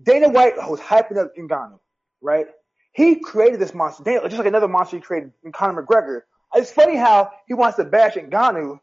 Dana White was hyping up Ngannou, right? He created this monster, Dana, just like another monster he created in Conor McGregor. It's funny how he wants to bash Ngannou,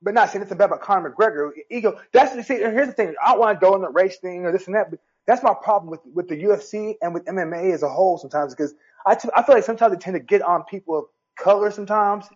but not saying anything bad about Conor McGregor. Ego. That's the see. Here's the thing. I don't want to go in the race thing or this and that, but that's my problem with with the UFC and with MMA as a whole sometimes because I, t- I feel like sometimes they tend to get on people of color sometimes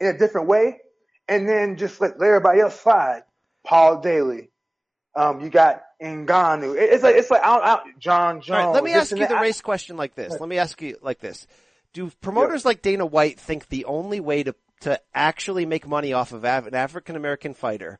in a different way and then just let, let everybody else slide. Paul Daley, um, you got Ngannou. It, it's like it's like i don't out Jon Jones. Right, let me ask you the race question like this. Let me ask you like this. Do promoters like Dana White think the only way to, to actually make money off of an African American fighter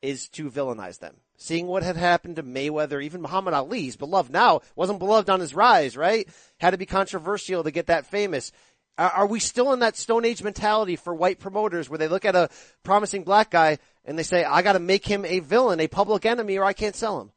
is to villainize them? Seeing what had happened to Mayweather, even Muhammad Ali's beloved now, wasn't beloved on his rise, right? Had to be controversial to get that famous. Are, we still in that Stone Age mentality for white promoters where they look at a promising black guy and they say, I gotta make him a villain, a public enemy, or I can't sell him?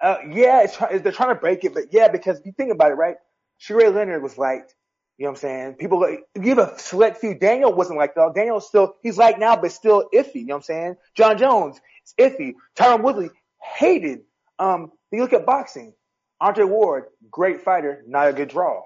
Uh, yeah, they're trying to break it, but yeah, because you think about it, right? Sugar Ray Leonard was liked. You know what I'm saying? People, like- have a select few. Daniel wasn't like though. Daniel's still, he's like now, but still iffy. You know what I'm saying? Jon Jones, it's iffy. Tyron Woodley, hated. Um, you look at boxing. Andre Ward, great fighter, not a good draw.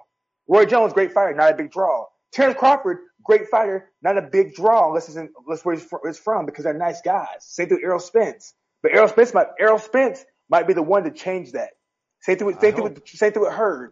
Roy Jones, great fighter, not a big draw. Terrence Crawford, great fighter, not a big draw unless it's, in, unless where he's it's from because they're nice guys. Same thing with Errol Spence. But Errol Spence might, Errol Spence might be the one to change that. Same thing with, same thing with, same thing with Hurd.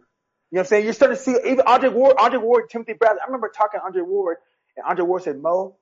You know what I'm saying? You're starting to see even Andre Ward, Andre Ward, Timothy Bradley. I remember talking to Andre Ward and Andre Ward said, Mo,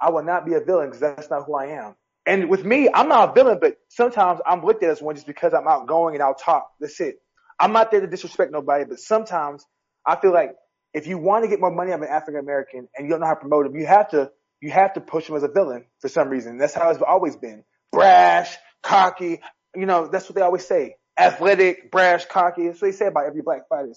I will not be a villain because that's not who I am. And with me, I'm not a villain, but sometimes I'm looked at as one just because I'm outgoing and I'll talk. That's it. I'm not there to disrespect nobody, but sometimes I feel like if you want to get more money out of an African American and you don't know how to promote him, you have to you have to push him as a villain for some reason. That's how it's always been. Brash, cocky, you know, that's what they always say. Athletic, brash, cocky. That's what they say about every black fighter, it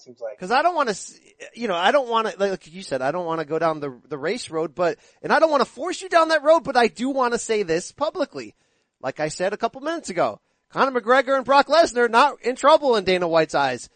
seems like. Cause I don't want to, you know, I don't want to, like you said, I don't want to go down the, the race road, but, and I don't want to force you down that road, but I do want to say this publicly. Like I said a couple minutes ago, Conor McGregor and Brock Lesnar not in trouble in Dana White's eyes.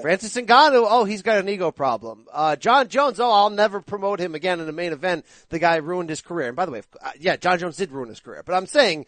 Francis Ngannou, oh, he's got an ego problem. Uh, Jon Jones, oh, I'll never promote him again in the main event. The guy ruined his career. And by the way, uh, yeah, Jon Jones did ruin his career, but I'm saying,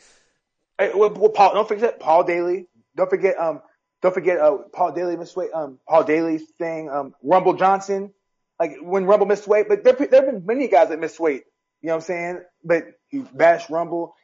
Hey, well, well, Paul, don't forget Paul Daley. Don't forget, um, don't forget, uh, Paul Daley missed weight, um, Paul Daley's thing, um, Rumble Johnson. Like when Rumble missed weight, but there, there have been many guys that missed weight. You know what I'm saying? But he bashed Rumble.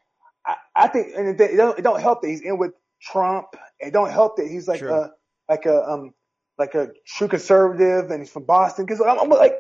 I, I think, and it, it don't, it don't help that he's in with Trump. It don't help that he's like a, like a, um, like a true conservative and he's from Boston. Cause I'm, I'm like,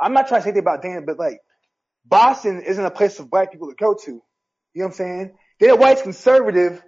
I'm not trying to say anything about Dan, but like, Boston isn't a place for black people to go to. You know what I'm saying? Dana White's conservative.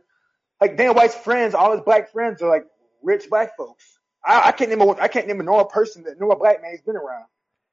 Like Dana White's friends, all his black friends are like rich black folks. I, I can't name a, I can't name a normal person that normal black man he's been around.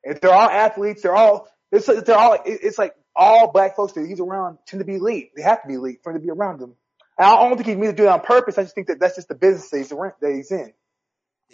If they're all athletes, they're all, it's, like- they're all, it's like all black folks that he's around tend to be elite. They have to be elite for him to be around them. And I don't think he means to do it on purpose. I just think that that's just the business that he's, around- that he's in.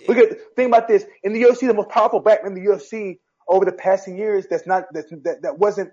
Look at, think about this. In the UFC, the most powerful black man in the UFC over the past years that's not, that's, that, that wasn't,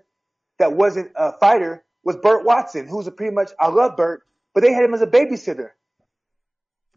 that wasn't a fighter was Burt Watson, who's a pretty much, I love Burt, but they had him as a babysitter.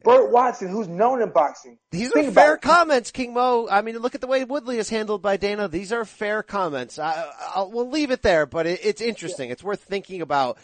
Burt Watson, who's known in boxing. These Think are fair comments, King Mo. I mean, look at the way Woodley is handled by Dana. These are fair comments. I, I'll, we'll leave it there, but it, it's interesting. It's worth thinking about.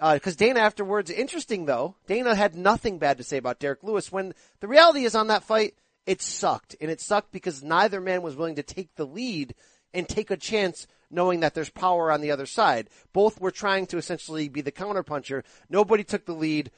Uh, because Dana afterwards, interesting though, Dana had nothing bad to say about Derrick Lewis when the reality is on that fight, it sucked. And it sucked because neither man was willing to take the lead and take a chance knowing that there's power on the other side. Both were trying to essentially be the counterpuncher. Nobody took the lead.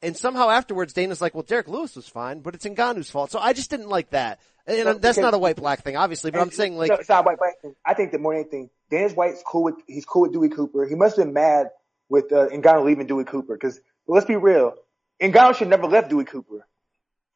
And somehow afterwards, Dana's like, well, Derrick Lewis was fine, but it's Ngannou's fault. So I just didn't like that. And No, that's not a white black thing, obviously, but I'm saying like, no, it's not white black thing. I think that more than anything, Dana White's cool with he's cool with Dewey Cooper. He must have been mad with uh, Ngannou leaving Dewey Cooper because let's be real, Ngannou should never left Dewey Cooper.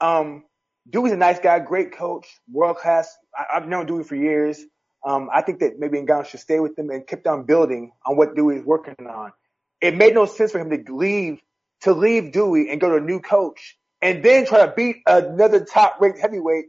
Um, Dewey's a nice guy, great coach, world class. I, I've known Dewey for years. Um, I think that maybe Ngannou should stay with him and keep on building on what Dewey is working on. It made no sense for him to leave to leave Dewey and go to a new coach and then try to beat another top ranked heavyweight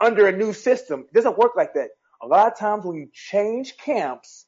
under a new system. It doesn't work like that. A lot of times when you change camps,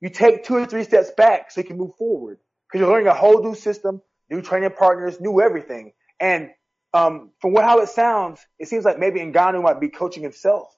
you take two or three steps back so you can move forward because you're learning a whole new system, new training partners, new everything. And um, from what how it sounds, it seems like maybe Ngannou might be coaching himself.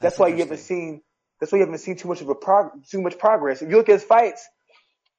That's, That's why you haven't seen. That's why you haven't seen too much of a prog- too much progress. If you look at his fights,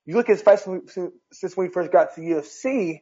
you look at his fights since when he first got to UFC,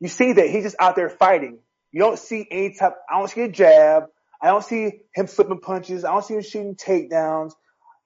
you see that he's just out there fighting. You don't see any type. I don't see a jab. I don't see him flipping punches. I don't see him shooting takedowns.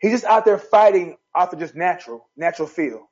He's just out there fighting off of just natural, natural feel.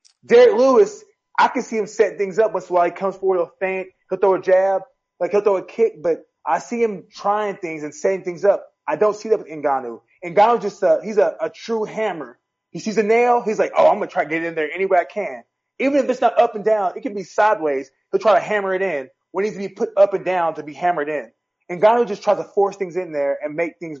Derrick Lewis, I can see him set things up once in a while. He comes forward, he'll feint, he'll throw a jab, like he'll throw a kick, but I see him trying things and setting things up. I don't see that with Ngannou. Ngannou just, uh, he's a, a true hammer. He sees a nail, he's like, oh, I'm gonna try to get in there any way I can. Even if it's not up and down, it can be sideways. He'll try to hammer it in when it needs to be put up and down to be hammered in. Ngannou just tries to force things in there and make things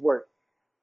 work.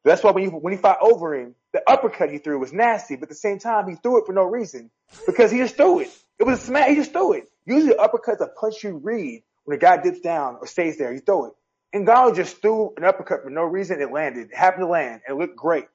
That's why when you when he fought Overeem, the uppercut he threw was nasty, but at the same time he threw it for no reason because he just threw it. It was a smash. He just threw it. Usually uppercut's a punch you read when a guy dips down or stays there. You throw it. Ngannou just threw an uppercut for no reason. It landed. It happened to land it looked great.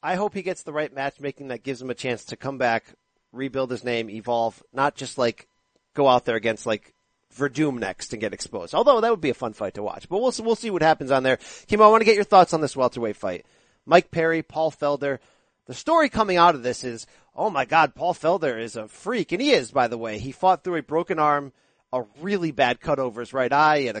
I hope he gets the right matchmaking that gives him a chance to come back, rebuild his name, evolve, not just like go out there against like Werdum next and get exposed. Although that would be a fun fight to watch. But we'll we'll see what happens on there. King Mo, I want to get your thoughts on this welterweight fight. Mike Perry, Paul Felder. The story coming out of this is, oh my God, Paul Felder is a freak, and he is, by the way. He fought through a broken arm, a really bad cut over his right eye, he had a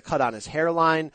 cut on his hairline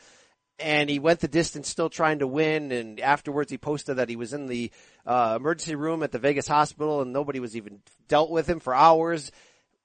and he went the distance still trying to win. And afterwards, he posted that he was in the uh, emergency room at the Vegas hospital, and nobody was even dealt with him for hours.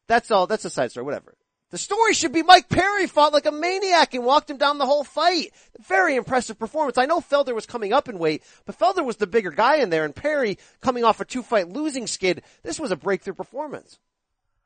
That's all. That's a side story. Whatever. The story should be Mike Perry fought like a maniac and walked him down the whole fight. Very impressive performance. I know Felder was coming up in weight, but Felder was the bigger guy in there, and Perry coming off a two fight losing skid. This was a breakthrough performance.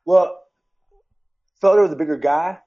Well, Felder was a bigger guy,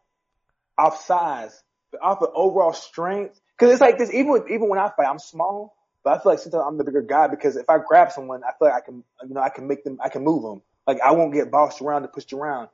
off size, but off of overall strength. Cause it's like this, even with, even when I fight, I'm small, but I feel like sometimes I'm the bigger guy because if I grab someone, I feel like I can, you know, I can make them, I can move them. Like I won't get bossed around and pushed around.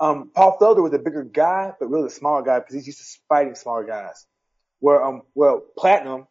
Um, Paul Felder was a bigger guy, but really a smaller guy because he's used to fighting smaller guys. Where, um, well, Platinum,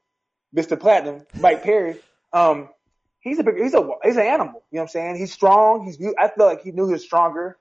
Mr. Platinum, Mike Perry, um, he's a big, he's a, he's an animal. You know what I'm saying? He's strong. He's, I feel like he knew he was stronger.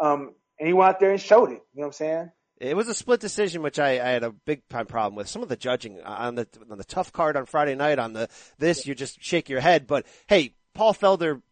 Um, and he went out there and showed it. You know what I'm saying? It was a split decision, which I, I had a big time problem with. Some of the judging on the on the TUF card on Friday night on the this, you just shake your head. But hey, Paul Felder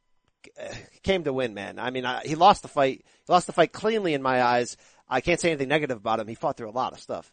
uh, came to win, man. I mean, I, he lost the fight. He lost the fight cleanly in my eyes. I can't say anything negative about him. He fought through a lot of stuff.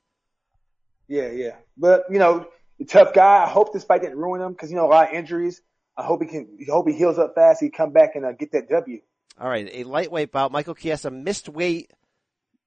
Yeah, yeah. But you know, tough guy. I hope this fight didn't ruin him because you know a lot of injuries. I hope he can. I hope he heals up fast. He come back and uh, get that W. All right, a lightweight bout. Michael Chiesa missed weight,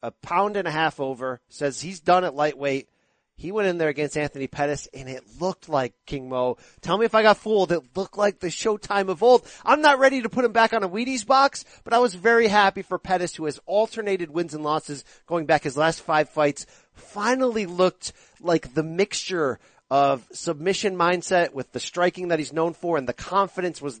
a pound and a half over. Says he's done at lightweight. He went in there against Anthony Pettis, and it looked like King Mo. Tell me if I got fooled. It looked like the Showtime of old. I'm not ready to put him back on a Wheaties box, but I was very happy for Pettis, who has alternated wins and losses going back his last five fights. Finally looked like the mixture of submission mindset with the striking that he's known for and the confidence was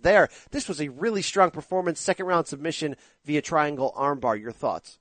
there. This was a really strong performance. Second round submission via triangle armbar. Your thoughts?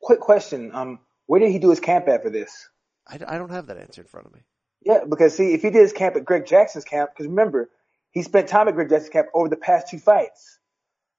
Quick question. Um, where did he do his camp at for this? I, I don't have that answer in front of me. Yeah, because see, if he did his camp at Greg Jackson's camp, because remember, he spent time at Greg Jackson's camp over the past two fights.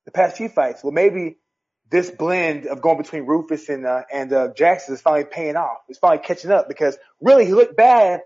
The past few fights. Well, maybe this blend of going between Roufus and uh, and uh, Jackson is finally paying off. It's finally catching up because really he looked bad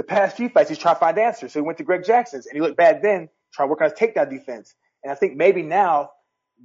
the past few fights. He's trying to find answers, so he went to Greg Jackson's and he looked bad then, trying to work on his takedown defense. And I think maybe now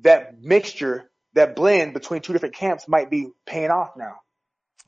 that mixture that blend between two different camps might be paying off now.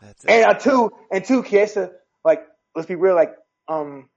That's. And uh, two, and two, Chiesa, like, let's be real, like, um,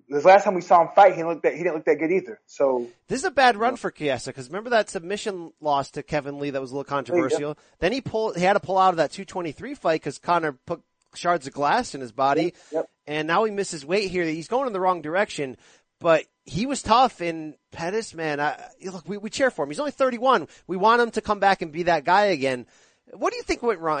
the last time we saw him fight, he didn't look that, he didn't look that good either. So, This is a bad run for Chiesa because remember that submission loss to Kevin Lee that was a little controversial. Then he pulled, he had to pull out of that 223 fight because Conor put shards of glass in his body, Yep. and now he misses weight here. He's going in the wrong direction, but he was tough. And Pettis, man, I, look, we, we cheer for him. He's only 31. We want him to come back and be that guy again. What do you think went wrong?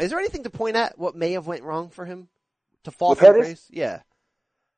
Is there anything to point at what may have went wrong for him to fall from Pettis? grace? Yeah.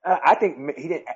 I I think he didn't.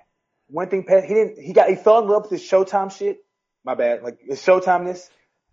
One thing, Pat, he didn't. He got he fell in love with his Showtime shit. My bad, like his Showtimeness,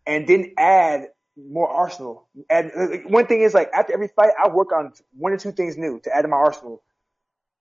and didn't add more arsenal. And one thing is like after every fight, I work on one or two things new to add to my arsenal.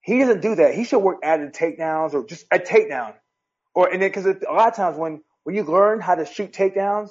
He doesn't do that. He should work added takedowns or just a takedown, or and then because a lot of times when when you learn how to shoot takedowns,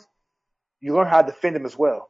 you learn how to defend them as well.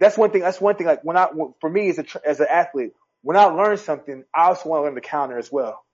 That's one thing. That's one thing. Like when I, for me as a as an athlete, when I learn something, I also want to learn the counter as well.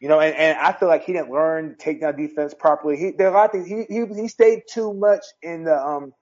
You know, and, and I feel like he didn't learn takedown defense properly. He there are a lot of things. He he he stayed too much in the um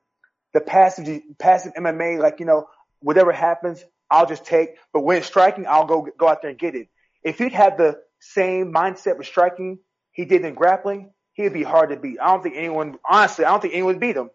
the passive passive MMA. Like you know, whatever happens, I'll just take. But when it's striking, I'll go go out there and get it. If he'd had the same mindset with striking he did in grappling, he'd be hard to beat. I don't think anyone, honestly, I don't think anyone would beat him.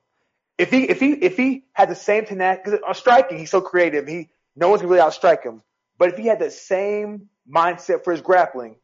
If he if he if he had the same tenacity, because on striking he's so creative, he no one's really outstrike him. But if he had the same mindset for his grappling,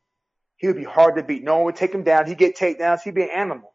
he would be hard to beat. No one would take him down. He'd get takedowns. He'd be an animal.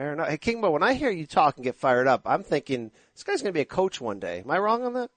Fair enough. Hey, King Mo, when I hear you talk and get fired up, I'm thinking this guy's going to be a coach one day. Am I wrong on that?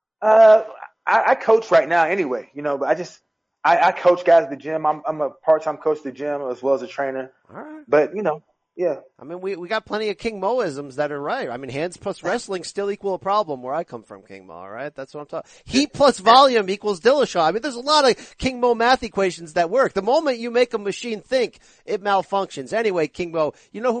Uh, I, I coach right now anyway, you know, but I just, I, I coach guys at the gym. I'm, I'm a part-time coach at the gym as well as a trainer. All right. But, you know, yeah. I mean, we, we got plenty of King Moisms that are right. I mean, hands plus wrestling still equal a problem where I come from, King Mo, all right? That's what I'm talking. Heat plus volume equals Dillashaw. I mean, there's a lot of King Mo math equations that work. The moment you make a machine think, it malfunctions. Anyway, King Mo, you know who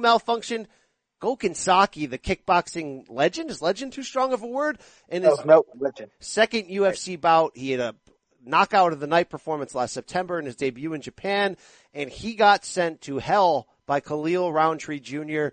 malfunctioned? Gokhan Saki, the kickboxing legend. Is legend too strong of a word? In his No, no, legend. second UFC bout. He had a knockout of the night performance last September in his debut in Japan, and he got sent to hell by Khalil Rountree Jr.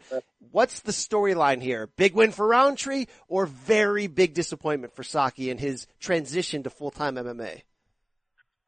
What's the storyline here? Big win for Rountree or very big disappointment for Saki in his transition to full-time MMA?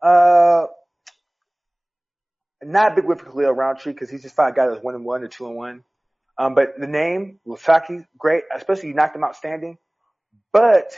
Uh, not a big win for Khalil Rountree because he's just fought a guy that's one and one or two and one. Um, but the name, Lasaki, great, especially you knocked him out standing. But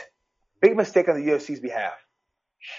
big mistake on the UFC's behalf.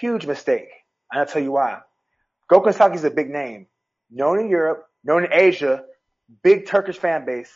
Huge mistake. And I'll tell you why. Gokhan Saki's a big name. Known in Europe, known in Asia, big Turkish fan base.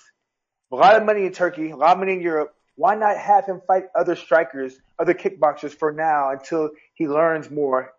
A lot of money in Turkey, a lot of money in Europe. Why not have him fight other strikers, other kickboxers for now until he learns more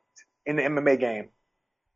in the MMA game?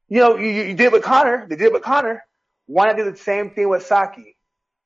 You know, you, you did with Conor. They did with Conor. Why not do the same thing with Saki?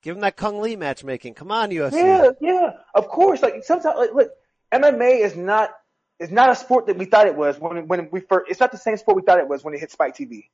Give him that Cung Le matchmaking. Come on, UFC. Yeah, yeah, of course. Like sometimes, like, look, MMA is not is not a sport that we thought it was when when we first. It's not the same sport we thought it was when it hit Spike TV.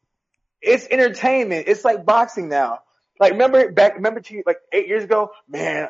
It's entertainment. It's like boxing now. Like remember back, remember to like eight years ago, man.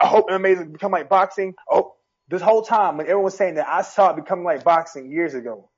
I hope MMA has become like boxing. Oh, this whole time when everyone was saying that, I saw it become like boxing years ago.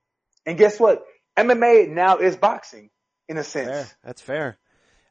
And guess what? MMA now is boxing in a sense. Fair. That's fair.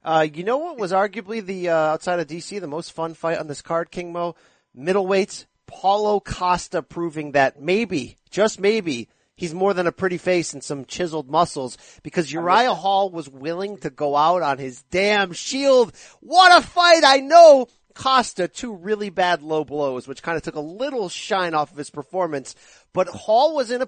Uh, you know what was arguably the uh, outside of DC the most fun fight on this card, King Mo? Middleweights, Paulo Costa proving that maybe, just maybe, he's more than a pretty face and some chiseled muscles because Uriah Hall was willing to go out on his damn shield. What a fight! I know Costa two really bad low blows, which kind of took a little shine off of his performance. But Hall was in a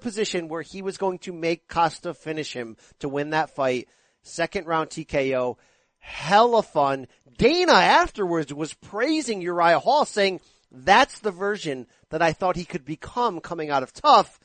position where he was going to make Costa finish him to win that fight. Second round TKO. Hella fun. Dana afterwards was praising Uriah Hall saying, that's the version that I thought he could become coming out of TUF.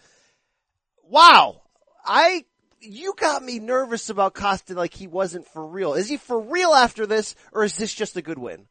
Wow. I, you got me nervous about Costa like he wasn't for real. Is he for real after this or is this just a good win?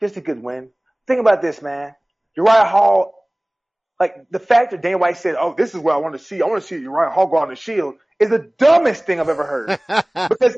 just a good win. Think about this, man. Uriah Hall, like the fact that Dana White said, "Oh, this is what I want to see. I want to see Uriah Hall go on the Shield," is the dumbest thing I've ever heard. because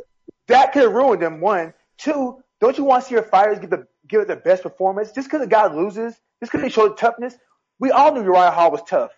that could have ruined him. One, two. Don't you want to see your fighters give the give it their best performance? Just because a guy loses, just because he showed toughness, we all knew Uriah Hall was tough.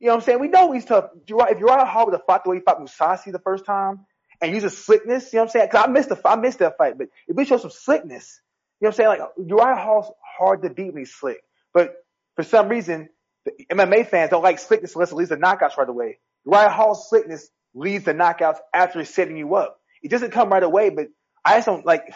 You know what I'm saying? We know he's tough. If Uriah Hall would have fought the way he fought Mousasi the first time and use a slickness, you know what I'm saying? Cause I missed the, I missed that fight, but if we show some slickness, you know what I'm saying? Like Uriah Hall's hard to beat when he's slick. But for some reason, the MMA fans don't like slickness unless it leads to knockouts right away. Uriah Hall's slickness leads to knockouts after setting you up. It doesn't come right away, but I just don't like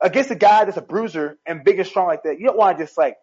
against a guy that's a bruiser and big and strong like that. You don't want to just like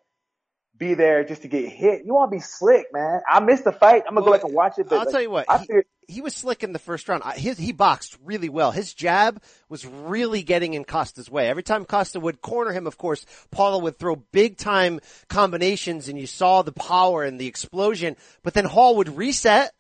be there just to get hit. You want to be slick, man. I missed the fight. I'm gonna Well, go back and watch it. But I'll like, tell you what, he, figured, he was slick in the first round. His, he boxed really well. His jab was really getting in Costa's way. Every time Costa would corner him, of course, Paulo would throw big time combinations and you saw the power and the explosion, but then Hall would reset,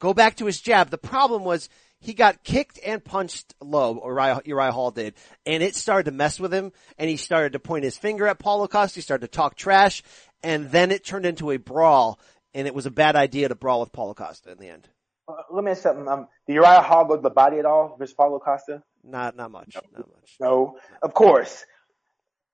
go back to his jab. The problem was he got kicked and punched low, Uriah, Uriah Hall did, and it started to mess with him, and he started to point his finger at Paulo Costa, he started to talk trash, and then it turned into a brawl, and it was a bad idea to brawl with Paulo Costa in the end. uh, let me ask something. Um, did Uriah Hall go to the body at all versus Paulo Costa? Not, not much, not much. No, of course.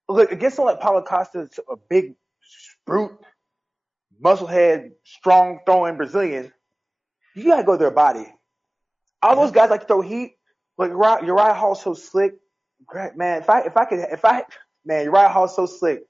Look, against someone like Paulo Costa, a big, brute, musclehead, strong throwing Brazilian, you gotta go to their body. All those guys like to throw heat, but Uriah, Uriah Hall's so slick. Great, man, if I, if I could, if I, man, Uriah Hall's so slick,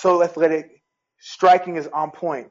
so athletic, striking is on point.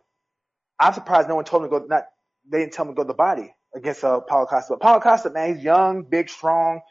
I'm surprised no one told him to go, not, they didn't tell him to go to the body against, uh, Paulo Costa. But Paulo Costa, man, he's young, big, strong.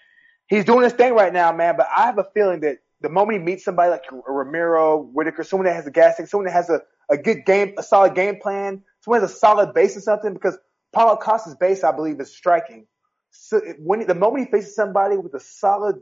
He's doing his thing right now, man, but I have a feeling that the moment he meets somebody like Romero, Whitaker, someone that has a gas tank, someone that has a, a good game, a solid game plan, someone has a solid base or something, because Paulo Costa's base, I believe, is striking. So when the moment he faces somebody with a solid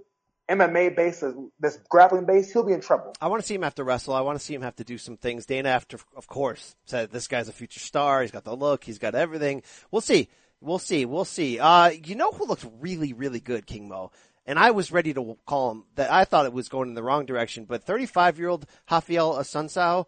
MMA base, this grappling base, he'll be in trouble. I want to see him have to wrestle. I want to see him have to do some things. Dana, after, of course, said this guy's a future star. He's got the look. He's got everything. We'll see. We'll see. We'll see. Uh, you know who looks really, really good, King Mo? And I was ready to call him that. I thought it was going in the wrong direction, but 35 year old Raphael Assunção,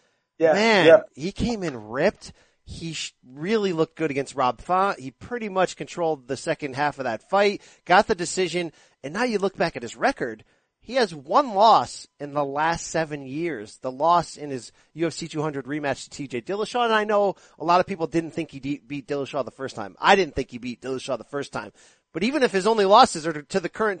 Yeah, man, yeah. he came in ripped. He really looked good against Rob Font. He pretty much controlled the second half of that fight, got the decision, and now you look back at his record. He has one loss in the last seven years. The loss in his UFC 200 rematch to TJ Dillashaw, and I know a lot of people didn't think he de- beat Dillashaw the first time. I didn't think he beat Dillashaw the first time. But even if his only losses are to the current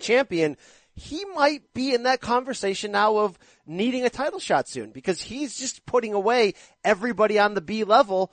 champion, he might be in that conversation now of needing a title shot soon because he's just putting away everybody on the B level.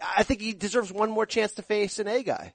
I think he deserves one more chance to face an A guy.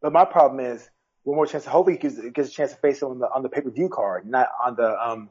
But my problem is one more chance. Hopefully, he gets, gets a chance to face him on the on the pay per view card, not on the um,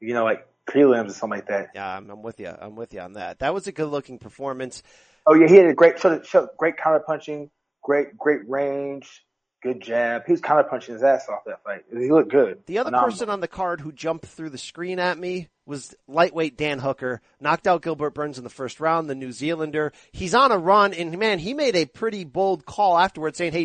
you know, like prelims or something like that. Yeah, I'm, I'm with you. I'm with you on that. That was a good looking performance. Oh yeah, he had a great, showed, showed great counter punching, great great range, good jab. He was kind of punching his ass off that fight. He looked good. The other Phenomenal. person on the card who jumped through the screen at me was lightweight Dan Hooker. Knocked out Gilbert Burns in the first round, the New Zealander. He's on a run and man, he made a pretty bold call afterwards saying, Hey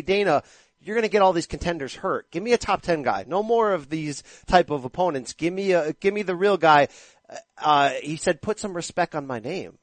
Dana, you're going to get all these contenders hurt. Give me a top 10 guy. No more of these type of opponents. Give me a, give me the real guy. Uh, he said, put some respect on my name.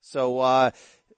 So, uh,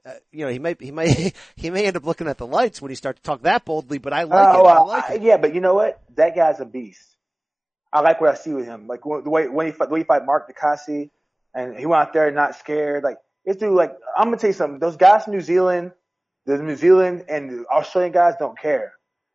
uh, you know, he may, he may, he may end up looking at the lights when he starts to talk that boldly, but I like Oh, it. I like I- it. yeah, but you know what? That guy's a beast. I like what I see with him. Like when- the way when he the way he fight Marc Diakiese, and he went out there not scared. Like this dude, like I'm gonna tell you something. Those guys from New Zealand, the New Zealand and the Australian guys don't care.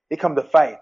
They come to fight.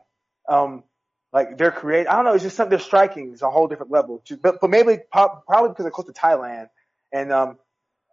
Um, like they're creative. I don't know. It's just something. They're striking. It's a whole different level. But, but maybe prob- probably because they're close to Thailand and um,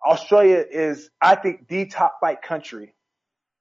Australia is, I think, the top fight country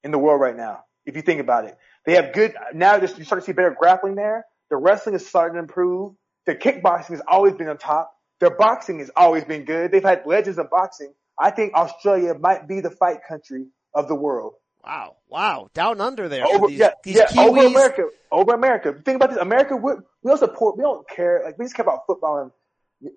in the world right now. If you think about it, they have good. Now there's- you start to see better grappling there. The wrestling is starting to improve. The kickboxing has always been on top. Their boxing has always been good. They've had legends of boxing. I think Australia might be the fight country of the world. Wow. Wow. Down under there. Over, these, yeah, these yeah, Kiwis. over America, over America. Think about this. America, we, we don't support, we don't care. Like we just care about football and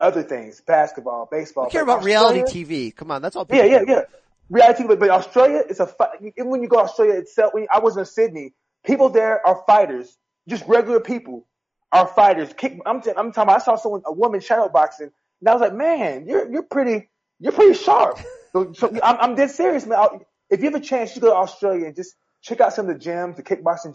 other things, basketball, baseball. We care about reality TV. Come on, that's all. Yeah, yeah, yeah. Reality, but, but Australia is a fight. Even when you go to Australia itself, when I was in Sydney, people there are fighters, just regular people are fighters. Kick, I'm, t- I'm talking. About, I saw someone, a woman shadow boxing, and I was like, man, you're you're pretty, you're pretty sharp. So, so I'm, I'm dead serious, man. I'll- If you have a chance, you go to Australia and just check out some of the gyms, the kickboxing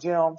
gyms.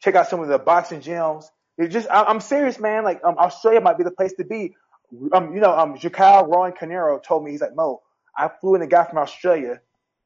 Check out some of the boxing gyms. It just, I, I'm serious, man. Like, um, Australia might be the place to be. Um, you know, um, Jacal Roy Canero told me, he's like, Mo, I flew in a guy from Australia.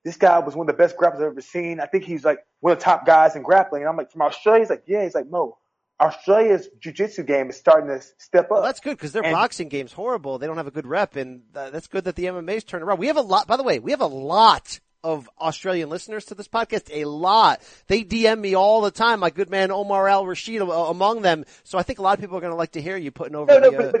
This guy was one of the best grapplers I've ever seen. I think he's like one of the top guys in grappling. And I'm like, from Australia? He's like, yeah. He's like, Mo, Australia's jiu-jitsu game is starting to step up. Well, that's good because their And- boxing game's horrible. They don't have a good rep, and uh, that's good that the MMA's turned around. We have a lot. By the way, we have a lot of Australian listeners to this podcast. A lot. They DM me all the time. My good man Omar Al Rashid uh, among them. So I think a lot of people are going to like to hear you putting over No, no, the. Uh, but,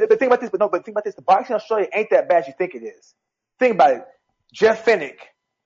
but, but think about this. But no, but think about this. The boxing in Australia ain't that bad as you think it is. Think about it. Jeff Fenech.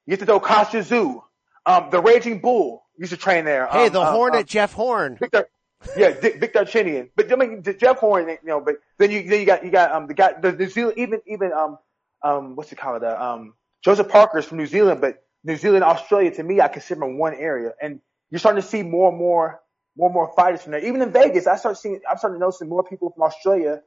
You used to know Kostya Tszyu. Um, the Raging Bull used to train there. hey, Um, the um, Hornet um, Jeff Horn. Victor, yeah, Dick, Victor Chinian. But I mean, Jeff Horn, you know, but then you then you got you got um the guy the New Zealand even even um um what's it called uh, um Joseph Parker's from New Zealand, but New Zealand Australia to me I consider one area, and you're starting to see more and more more and more fighters from there. Even in Vegas, I start seeing I'm starting to notice more people from Australia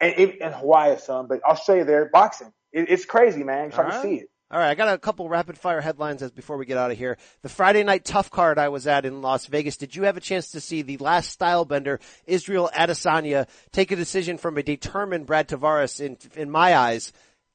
and and Hawaii some, but Australia they're boxing. It, it's crazy, man. You're starting All to see it. All right, I got a couple rapid fire headlines as before we get out of here. The Friday night TUF card I was at in Las Vegas. Did you have a chance to see the Last Stylebender, Israel Adesanya, take a decision from a determined Brad Tavares? In in my eyes,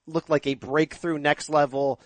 looked like a breakthrough, next level,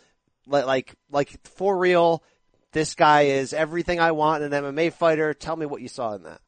like like for real. This guy is everything I want in an MMA fighter. Tell me what you saw in that.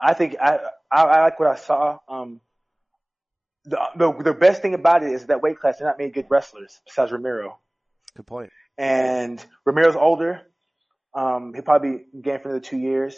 I think I, I I like what I saw. Um, the, the the best thing about it is that weight class. They're not many good wrestlers besides Romero, Good point. and Romero's older. Um, he'll probably gain for another two years.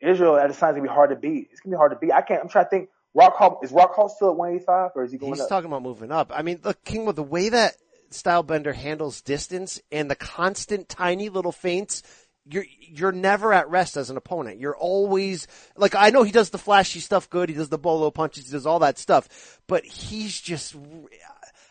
Israel at the time's gonna be hard to beat. It's gonna be hard to beat. I can't. I'm trying to think. Rock Hall is Rock Hall still at 185 or is he going He's up? talking about moving up. I mean, look, King, with the way that Stylebender handles distance and the constant tiny little feints, you're, you're never at rest as an opponent. You're always, like, I know he does the flashy stuff good. He does the bolo punches. He does all that stuff, but he's just,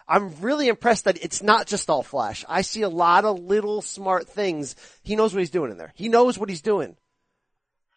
I'm really impressed that it's not just all flash. I see a lot of little smart things. He knows what he's doing in there. He knows what he's doing.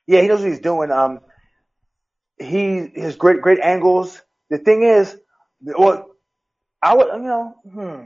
Yeah, he knows what he's doing. Um, he his great great angles. The thing is, well, I would you know, hmm,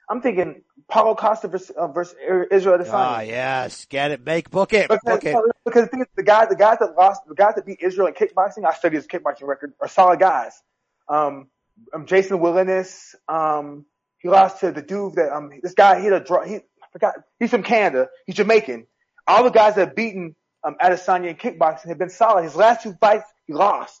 I'm thinking Paulo Costa versus, uh, versus Israel Adesanya. Ah, yes. Get it. Make, book it. Because, Book it. because the thing is, the guys, the guys that lost, the guys that beat Israel in kickboxing, I studied his kickboxing record, are solid guys. Um, um Jason Wilnis, um, he lost to the dude that, um, this guy, he had a draw, he, I forgot, he's from Canada, he's Jamaican. All the guys that have beaten, um, Adesanya in kickboxing have been solid. His last two fights, he lost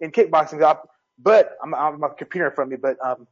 in kickboxing, but I'm, I'm my computer in front of me, but, um,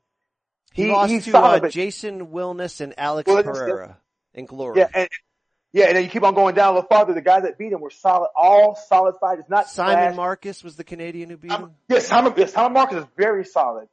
He, he, lost to uh, Jason Wilnis and Alex Wilness, Pereira in Glory. yeah, and, yeah, and then you keep on going down a little farther. The guys that beat him were solid, all solid fighters, not Simon flash. Marcus was the Canadian who beat him. Yes, Simon, yes, Simon Marcus is very solid.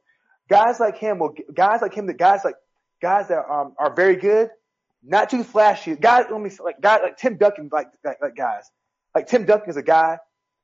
Guys like him will, guys like him, the guys like, guys that, um, are very good, not too flashy. Guys, let me, like, guys like Tim Duncan, like, like, like guys. Like Tim Duncan is a guy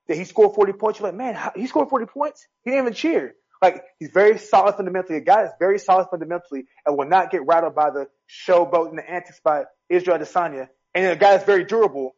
that he scored 40 points. You're like, man, how, he scored 40 points? He didn't even cheer. Like, he's very solid fundamentally. A guy that's very solid fundamentally and will not get rattled by the showboat and the antics by Israel Adesanya. And a guy that's very durable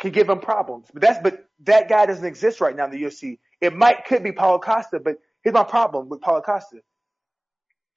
can give him problems. But that's, but that guy doesn't exist right now in the UFC. It might, could be Paulo Costa, but here's my problem with Paulo Costa.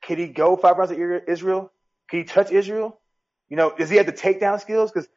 Could he go five rounds of Israel? Can he touch Israel? You know, does he have the takedown skills? Cause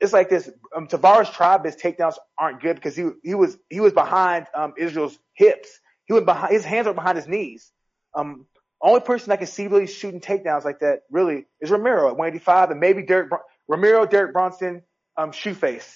it's like this, um, Tavares tribe, his takedowns aren't good because he, he was, he was behind, um, Israel's hips. He was behind, his hands are behind his knees. Um, only person I can see really shooting takedowns like that really is Romero at 185 and maybe Derek, Bron- Romero, Derek Brunson, um, Shoeface.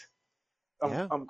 Um, Yeah. um,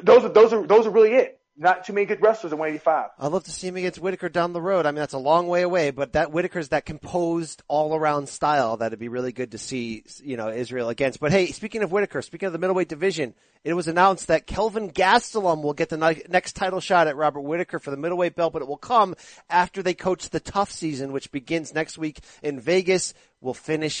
those are, those are, those are really it. Not too many good wrestlers at 185. I'd love to see him against Whitaker down the road. I mean, that's a long way away, but that Whitaker's that composed all around style that'd be really good to see, you know, Israel against. But hey, speaking of Whitaker, speaking of the middleweight division, it was announced that Kelvin Gastelum will get the next title shot at Robert Whitaker for the middleweight belt, but it will come after they coach the TUF season, which begins next week in Vegas. Will finish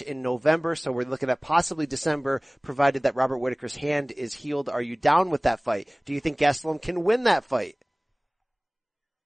in November, so we're looking at possibly December, provided that Robert Whitaker's hand is healed. Are you down with that fight? Do you think Gastelum can win that fight?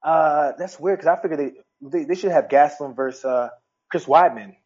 Uh, that's weird because I figured they, they they should have Gastelum versus uh Chris Weidman.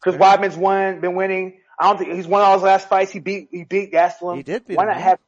Chris Weidman's won, been winning. I don't think he's won all his last fights. He beat he beat Gastelum. He did beat Why him, not yeah. have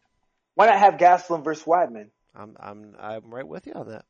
Why not have Gastelum versus Weidman? I'm I'm I'm right with you on that.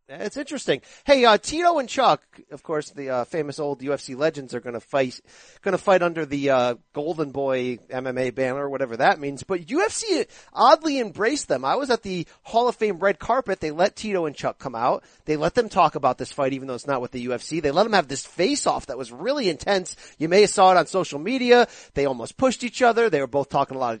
It's interesting. Hey, uh, Tito and Chuck, of course, the uh, famous old UFC legends are going to fight, going to fight under the uh, Golden Boy MMA banner, whatever that means. But UFC oddly embraced them. I was at the Hall of Fame red carpet. They let Tito and Chuck come out. They let them talk about this fight, even though it's not with the UFC. They let them have this face off that was really intense. You may have saw it on social media. They almost pushed each other. They were both talking a lot of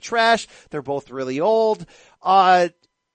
trash. They're both really old. Uh,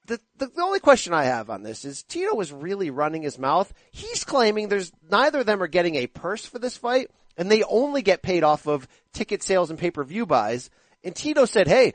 the, the, the only question I have on this is Tito was really running his mouth. He's claiming there's neither of them are getting a purse for this fight, and they only get paid off of ticket sales and pay per view buys. And Tito said, "Hey,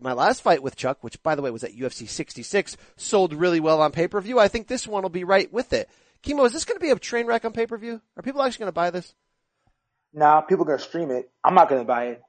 my last fight with Chuck, which by the way was at UFC 66, sold really well on pay per view. I think this one will be right with it." King Mo, is this going to be a train wreck on pay per view? Are people actually going to buy this? Nah, people are going to stream it. I'm not going to buy it.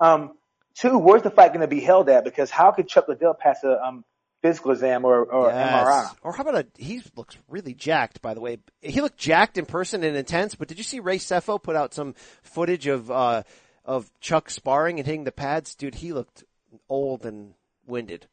Um, two, where's the fight going to be held at? Because how could Chuck Liddell pass a um, physical exam or, or Yes. MRI? Or how about a, he looks really jacked, by the way. He looked jacked in person and intense, but did you see Ray Sefo put out some footage of, uh, of Chuck sparring and hitting the pads? Dude, he looked old and winded.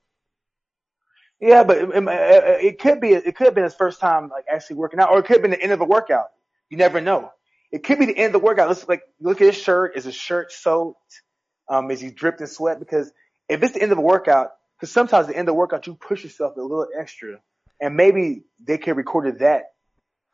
Yeah, but it, it, it could be it could have been his first time like actually working out, or it could have been the end of a workout. You never know. It could be the end of the workout. Let's like look at his shirt. Is his shirt soaked? Um, is he dripped in sweat? Because if it's the end of a workout, because sometimes at the end of the workout you push yourself a little extra, and maybe they could have recorded that.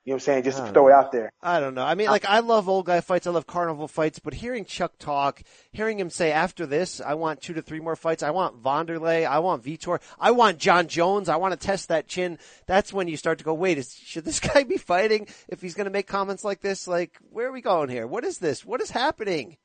You know what I'm saying? Just to throw it out there. I don't know. I mean, like, I love old guy fights. I love carnival fights, but hearing Chuck talk, hearing him say after this, I want two to three more fights. I want Wanderlei. I want Vitor. I want Jon Jones. I want to test that chin. That's when you start to go, wait, is, should this guy be fighting if he's going to make comments like this? Like, where are we going here? What is this? What is happening?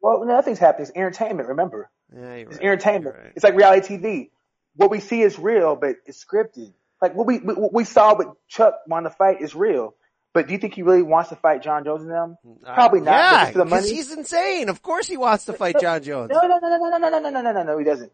Well, nothing's happening. It's entertainment. Remember, Yeah, it's right. entertainment. Right. It's like reality TV. What we see is real, but it's scripted. Like what we what we saw with Chuck wanting to fight is real. But do you think he really wants to fight Jon Jones and them? Probably not. but Yeah, for the because money. he's insane. Of course he wants to fight Jon Jones. No, no, no, no, no, no, no, no, no, no, no, no. He doesn't.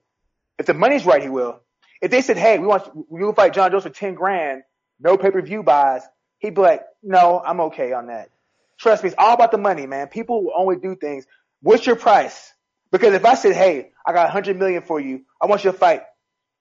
If the money's right, he will. If they said, "Hey, we want you to fight Jon Jones for ten grand, no pay per view buys," he'd be like, "No, I'm okay on that." Trust me, it's all about the money, man. People will only do things. What's your price? Because if I said, "Hey, I got a hundred million for you, I want you to fight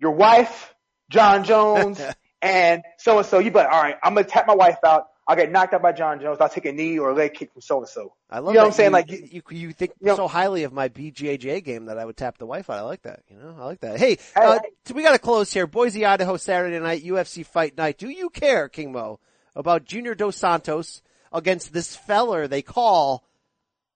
your wife, Jon Jones, and so and so," you'd be like, "All right, I'm gonna tap my wife out. I'll get knocked out by Jon Jones. I'll take a knee or a leg kick from so and so." I love You know what I'm saying? You, Like, you, you think you know- so highly of my BJJ game that I would tap the wife out. I like that. You know, I like that. Hey, uh, hey. we got to close here. Boise, Idaho, Saturday night UFC fight night. Do you care, King Mo, about Junior Dos Santos against this feller they call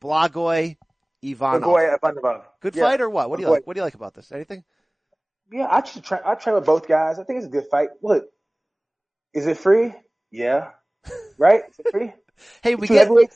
Blagoy Ivanov? Good Yeah. fight or what? What do you like? What do you like about this? Anything? Yeah, I should try. I train with both guys. I think it's a good fight. Look, is it free? Yeah, right. Is it free? Hey, we Two get. Who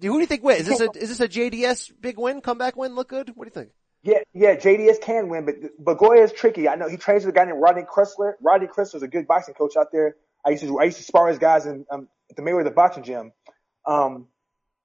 do you think wins? Is this a is this a JDS big win, comeback win? Look good. What do you think? Yeah, yeah. JDS can win, but but Goya is tricky. I know he trains with a guy named Rodney Chrysler. Rodney is a good boxing coach out there. I used to I used to spar his guys in um, at the Mayweather boxing gym. Um,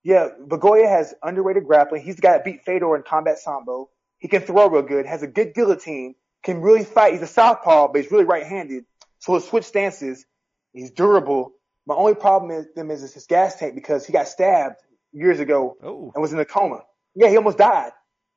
yeah, Bagoya has underrated grappling. He's the guy that beat Fedor in combat sambo. He can throw real good. Has a good guillotine. Can really fight. He's a southpaw, but he's really right-handed. So he'll switch stances. He's durable. My only problem with him is, is his gas tank because he got stabbed years ago Oh. and was in a coma. Yeah, he almost died.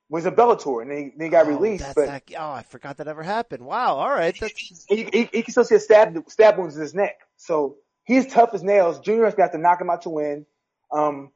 Was in Bellator and then he, then he got Oh, released. But oh, I forgot that ever happened. Wow. All right. That's, he, he, he can still see a stab stab wounds in his neck. So he's tough as nails. Junior's got to knock him out to win. Um,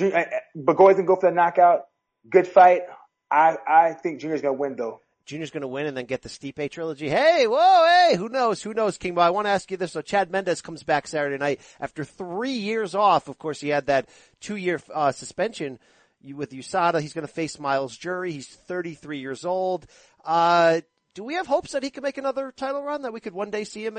Uh, uh, Bagoy's gonna go for the knockout. Good fight. I I think Junior's gonna win though. Junior's going to win and then get the Stipe trilogy. Hey, whoa, hey, who knows? Who knows, King? But I want to ask you this. So Chad Mendes comes back Saturday night after three years off. Of course, he had that two year uh, suspension with USADA. He's going to face Myles Jury. He's 33 years old. Uh, do we have hopes that he could make another title run? That we could one day see him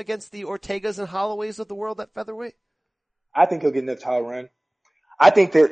against the Ortegas and Holloways of the world at featherweight? I think he'll get another title run. I think that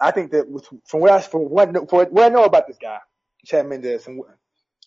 I think that from what I from what, from what I know about this guy, Chad Mendes, and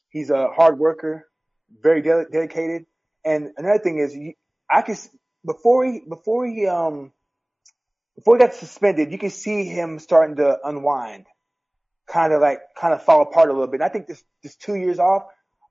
he's a hard worker, very de- dedicated. And another thing is, I can before he before he um before he got suspended, you can see him starting to unwind, kind of like kind of fall apart a little bit. And I think this this two years off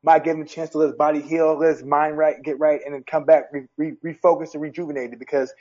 might give him a chance to let his body heal, let his mind right get right, and then come back re, re, refocused and rejuvenated because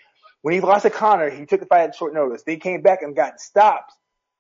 when he lost to Conor, he took the fight at short notice. Then he came back and got stopped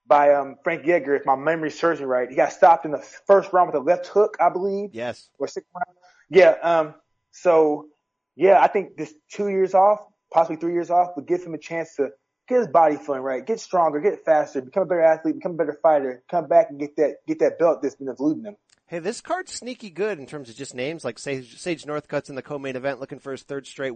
by um, Frankie Edgar, if my memory serves me right. He got stopped in the first round with a left hook, I believe, Yes. or sixth round. Yeah. Um. So yeah, I think this two years off, possibly three years off, would give him a chance to get his body feeling right, get stronger, get faster, become a better athlete, become a better fighter, come back and get that get that belt that's been eluding him. Hey, this card's sneaky good in terms of just names, like Sage, Sage Northcutt's in the co-main event looking for his third straight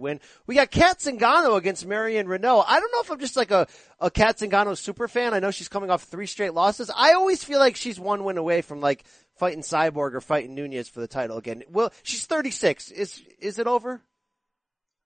win. We got Kat Zingano against Marion Reneau. I don't know if I'm just like a, a Kat Zingano super fan. I know she's coming off three straight losses. I always feel like she's one win away from like fighting Cyborg or fighting Nunes for the title again. Well, she's 36. Is, is it over?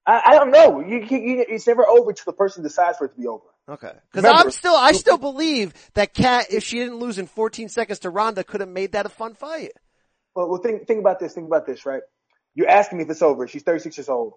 I, I don't know. You, you, it's never over until the person decides for it to be over. Okay. Cause Remember- I'm still, I still believe that Kat, if she didn't lose in 14 seconds to Ronda, could have made that a fun fight. Well, well, think think about this. Think about this, right? You're asking me if it's over. She's 36 years old.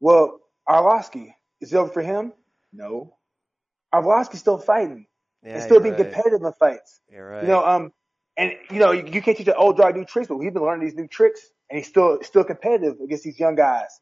Well, Arlovsky, is it over for him? No. Arlovsky's still fighting Yeah, and still being right. competitive in fights. You're right. You know, um, and you know, you, you can't teach an old dog new tricks, but he's been learning these new tricks, and he's still still competitive against these young guys.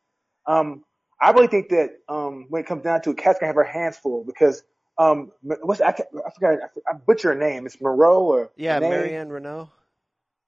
Um, I really think that um, when it comes down to it, Kat's gonna have her hands full because um, what's I, I forgot I, I butcher her name. It's Moreau or yeah, Renee? Marion Reneau.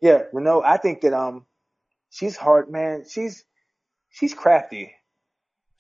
Yeah, Renault. I think that um, she's hard, man. She's she's crafty.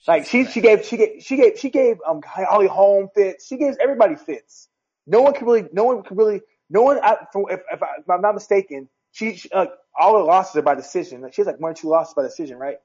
Like she she gave she gave she gave she gave um Holly Holm fits. She gives everybody fits. No one can really no one can really no one. I, from, if, if, I, if I'm not mistaken, she, she uh, all her losses are by decision. Like she has like one or two losses by decision, right?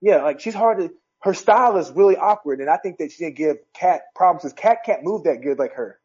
Yeah, like she's hard to. Her style is really awkward, and I think that she didn't give Kat problems. Because Kat can't move that good like her.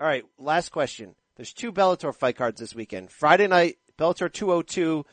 All right, last question. There's two Bellator fight cards this weekend. Friday night, Bellator 202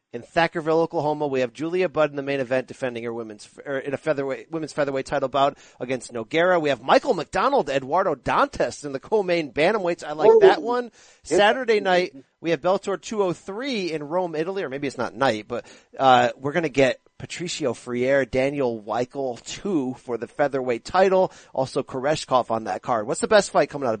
in Thackerville, Oklahoma. We have Julia Budd in the main event defending her women's er, in a featherweight women's featherweight title bout against Nogueira. We have Michael McDonald, Eduardo Dantas in the co-main bantamweights. I like that one. Saturday night, we have Bellator 203 in Rome, Italy, or maybe it's not night, but uh, we're gonna get Patricio Freire, Daniel Weichel 2 for the featherweight title. Also Koreshkov on that card. What's the best fight coming out of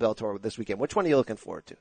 Bellator this weekend? Which one are you looking forward to?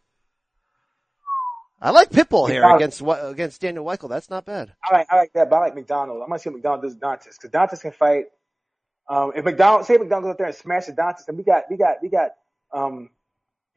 I like Pitbull here against against Daniel Weichel. That's not bad. I like I like that, but I like McDonald. I'm gonna see McDonald does Dantas because Dantas can fight. Um, if McDonald say McDonald goes out there and smashes Dantas, then we got we got we got um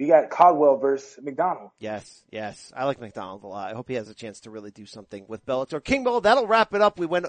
we got Caldwell versus McDonald. Yes, yes. I like McDonald a lot. I hope he has a chance to really do something with Bellator. King Bill, that'll wrap it up. We went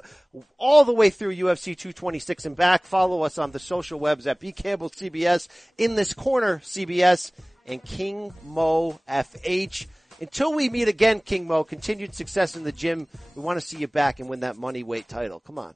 all the way through UFC 226 and back. Follow us on the social webs at B Campbell CBS, in this corner CBS, and King Mo FH. Until we meet again, King Mo, continued success in the gym. We want to see you back and win that money weight title. Come on.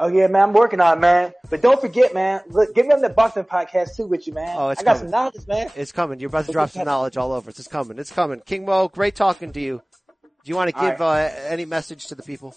Oh yeah, man, I'm working on it, man. But don't forget, man, look, get me on the boxing podcast too with you, man. Oh, it's I got coming. some knowledge, man. It's coming. You're about to drop some knowledge all over us. It's coming. It's coming. King Mo, great talking to you. Do you want to give uh, any message to the people?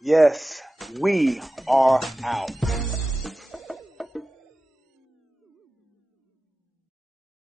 Yes, we are out.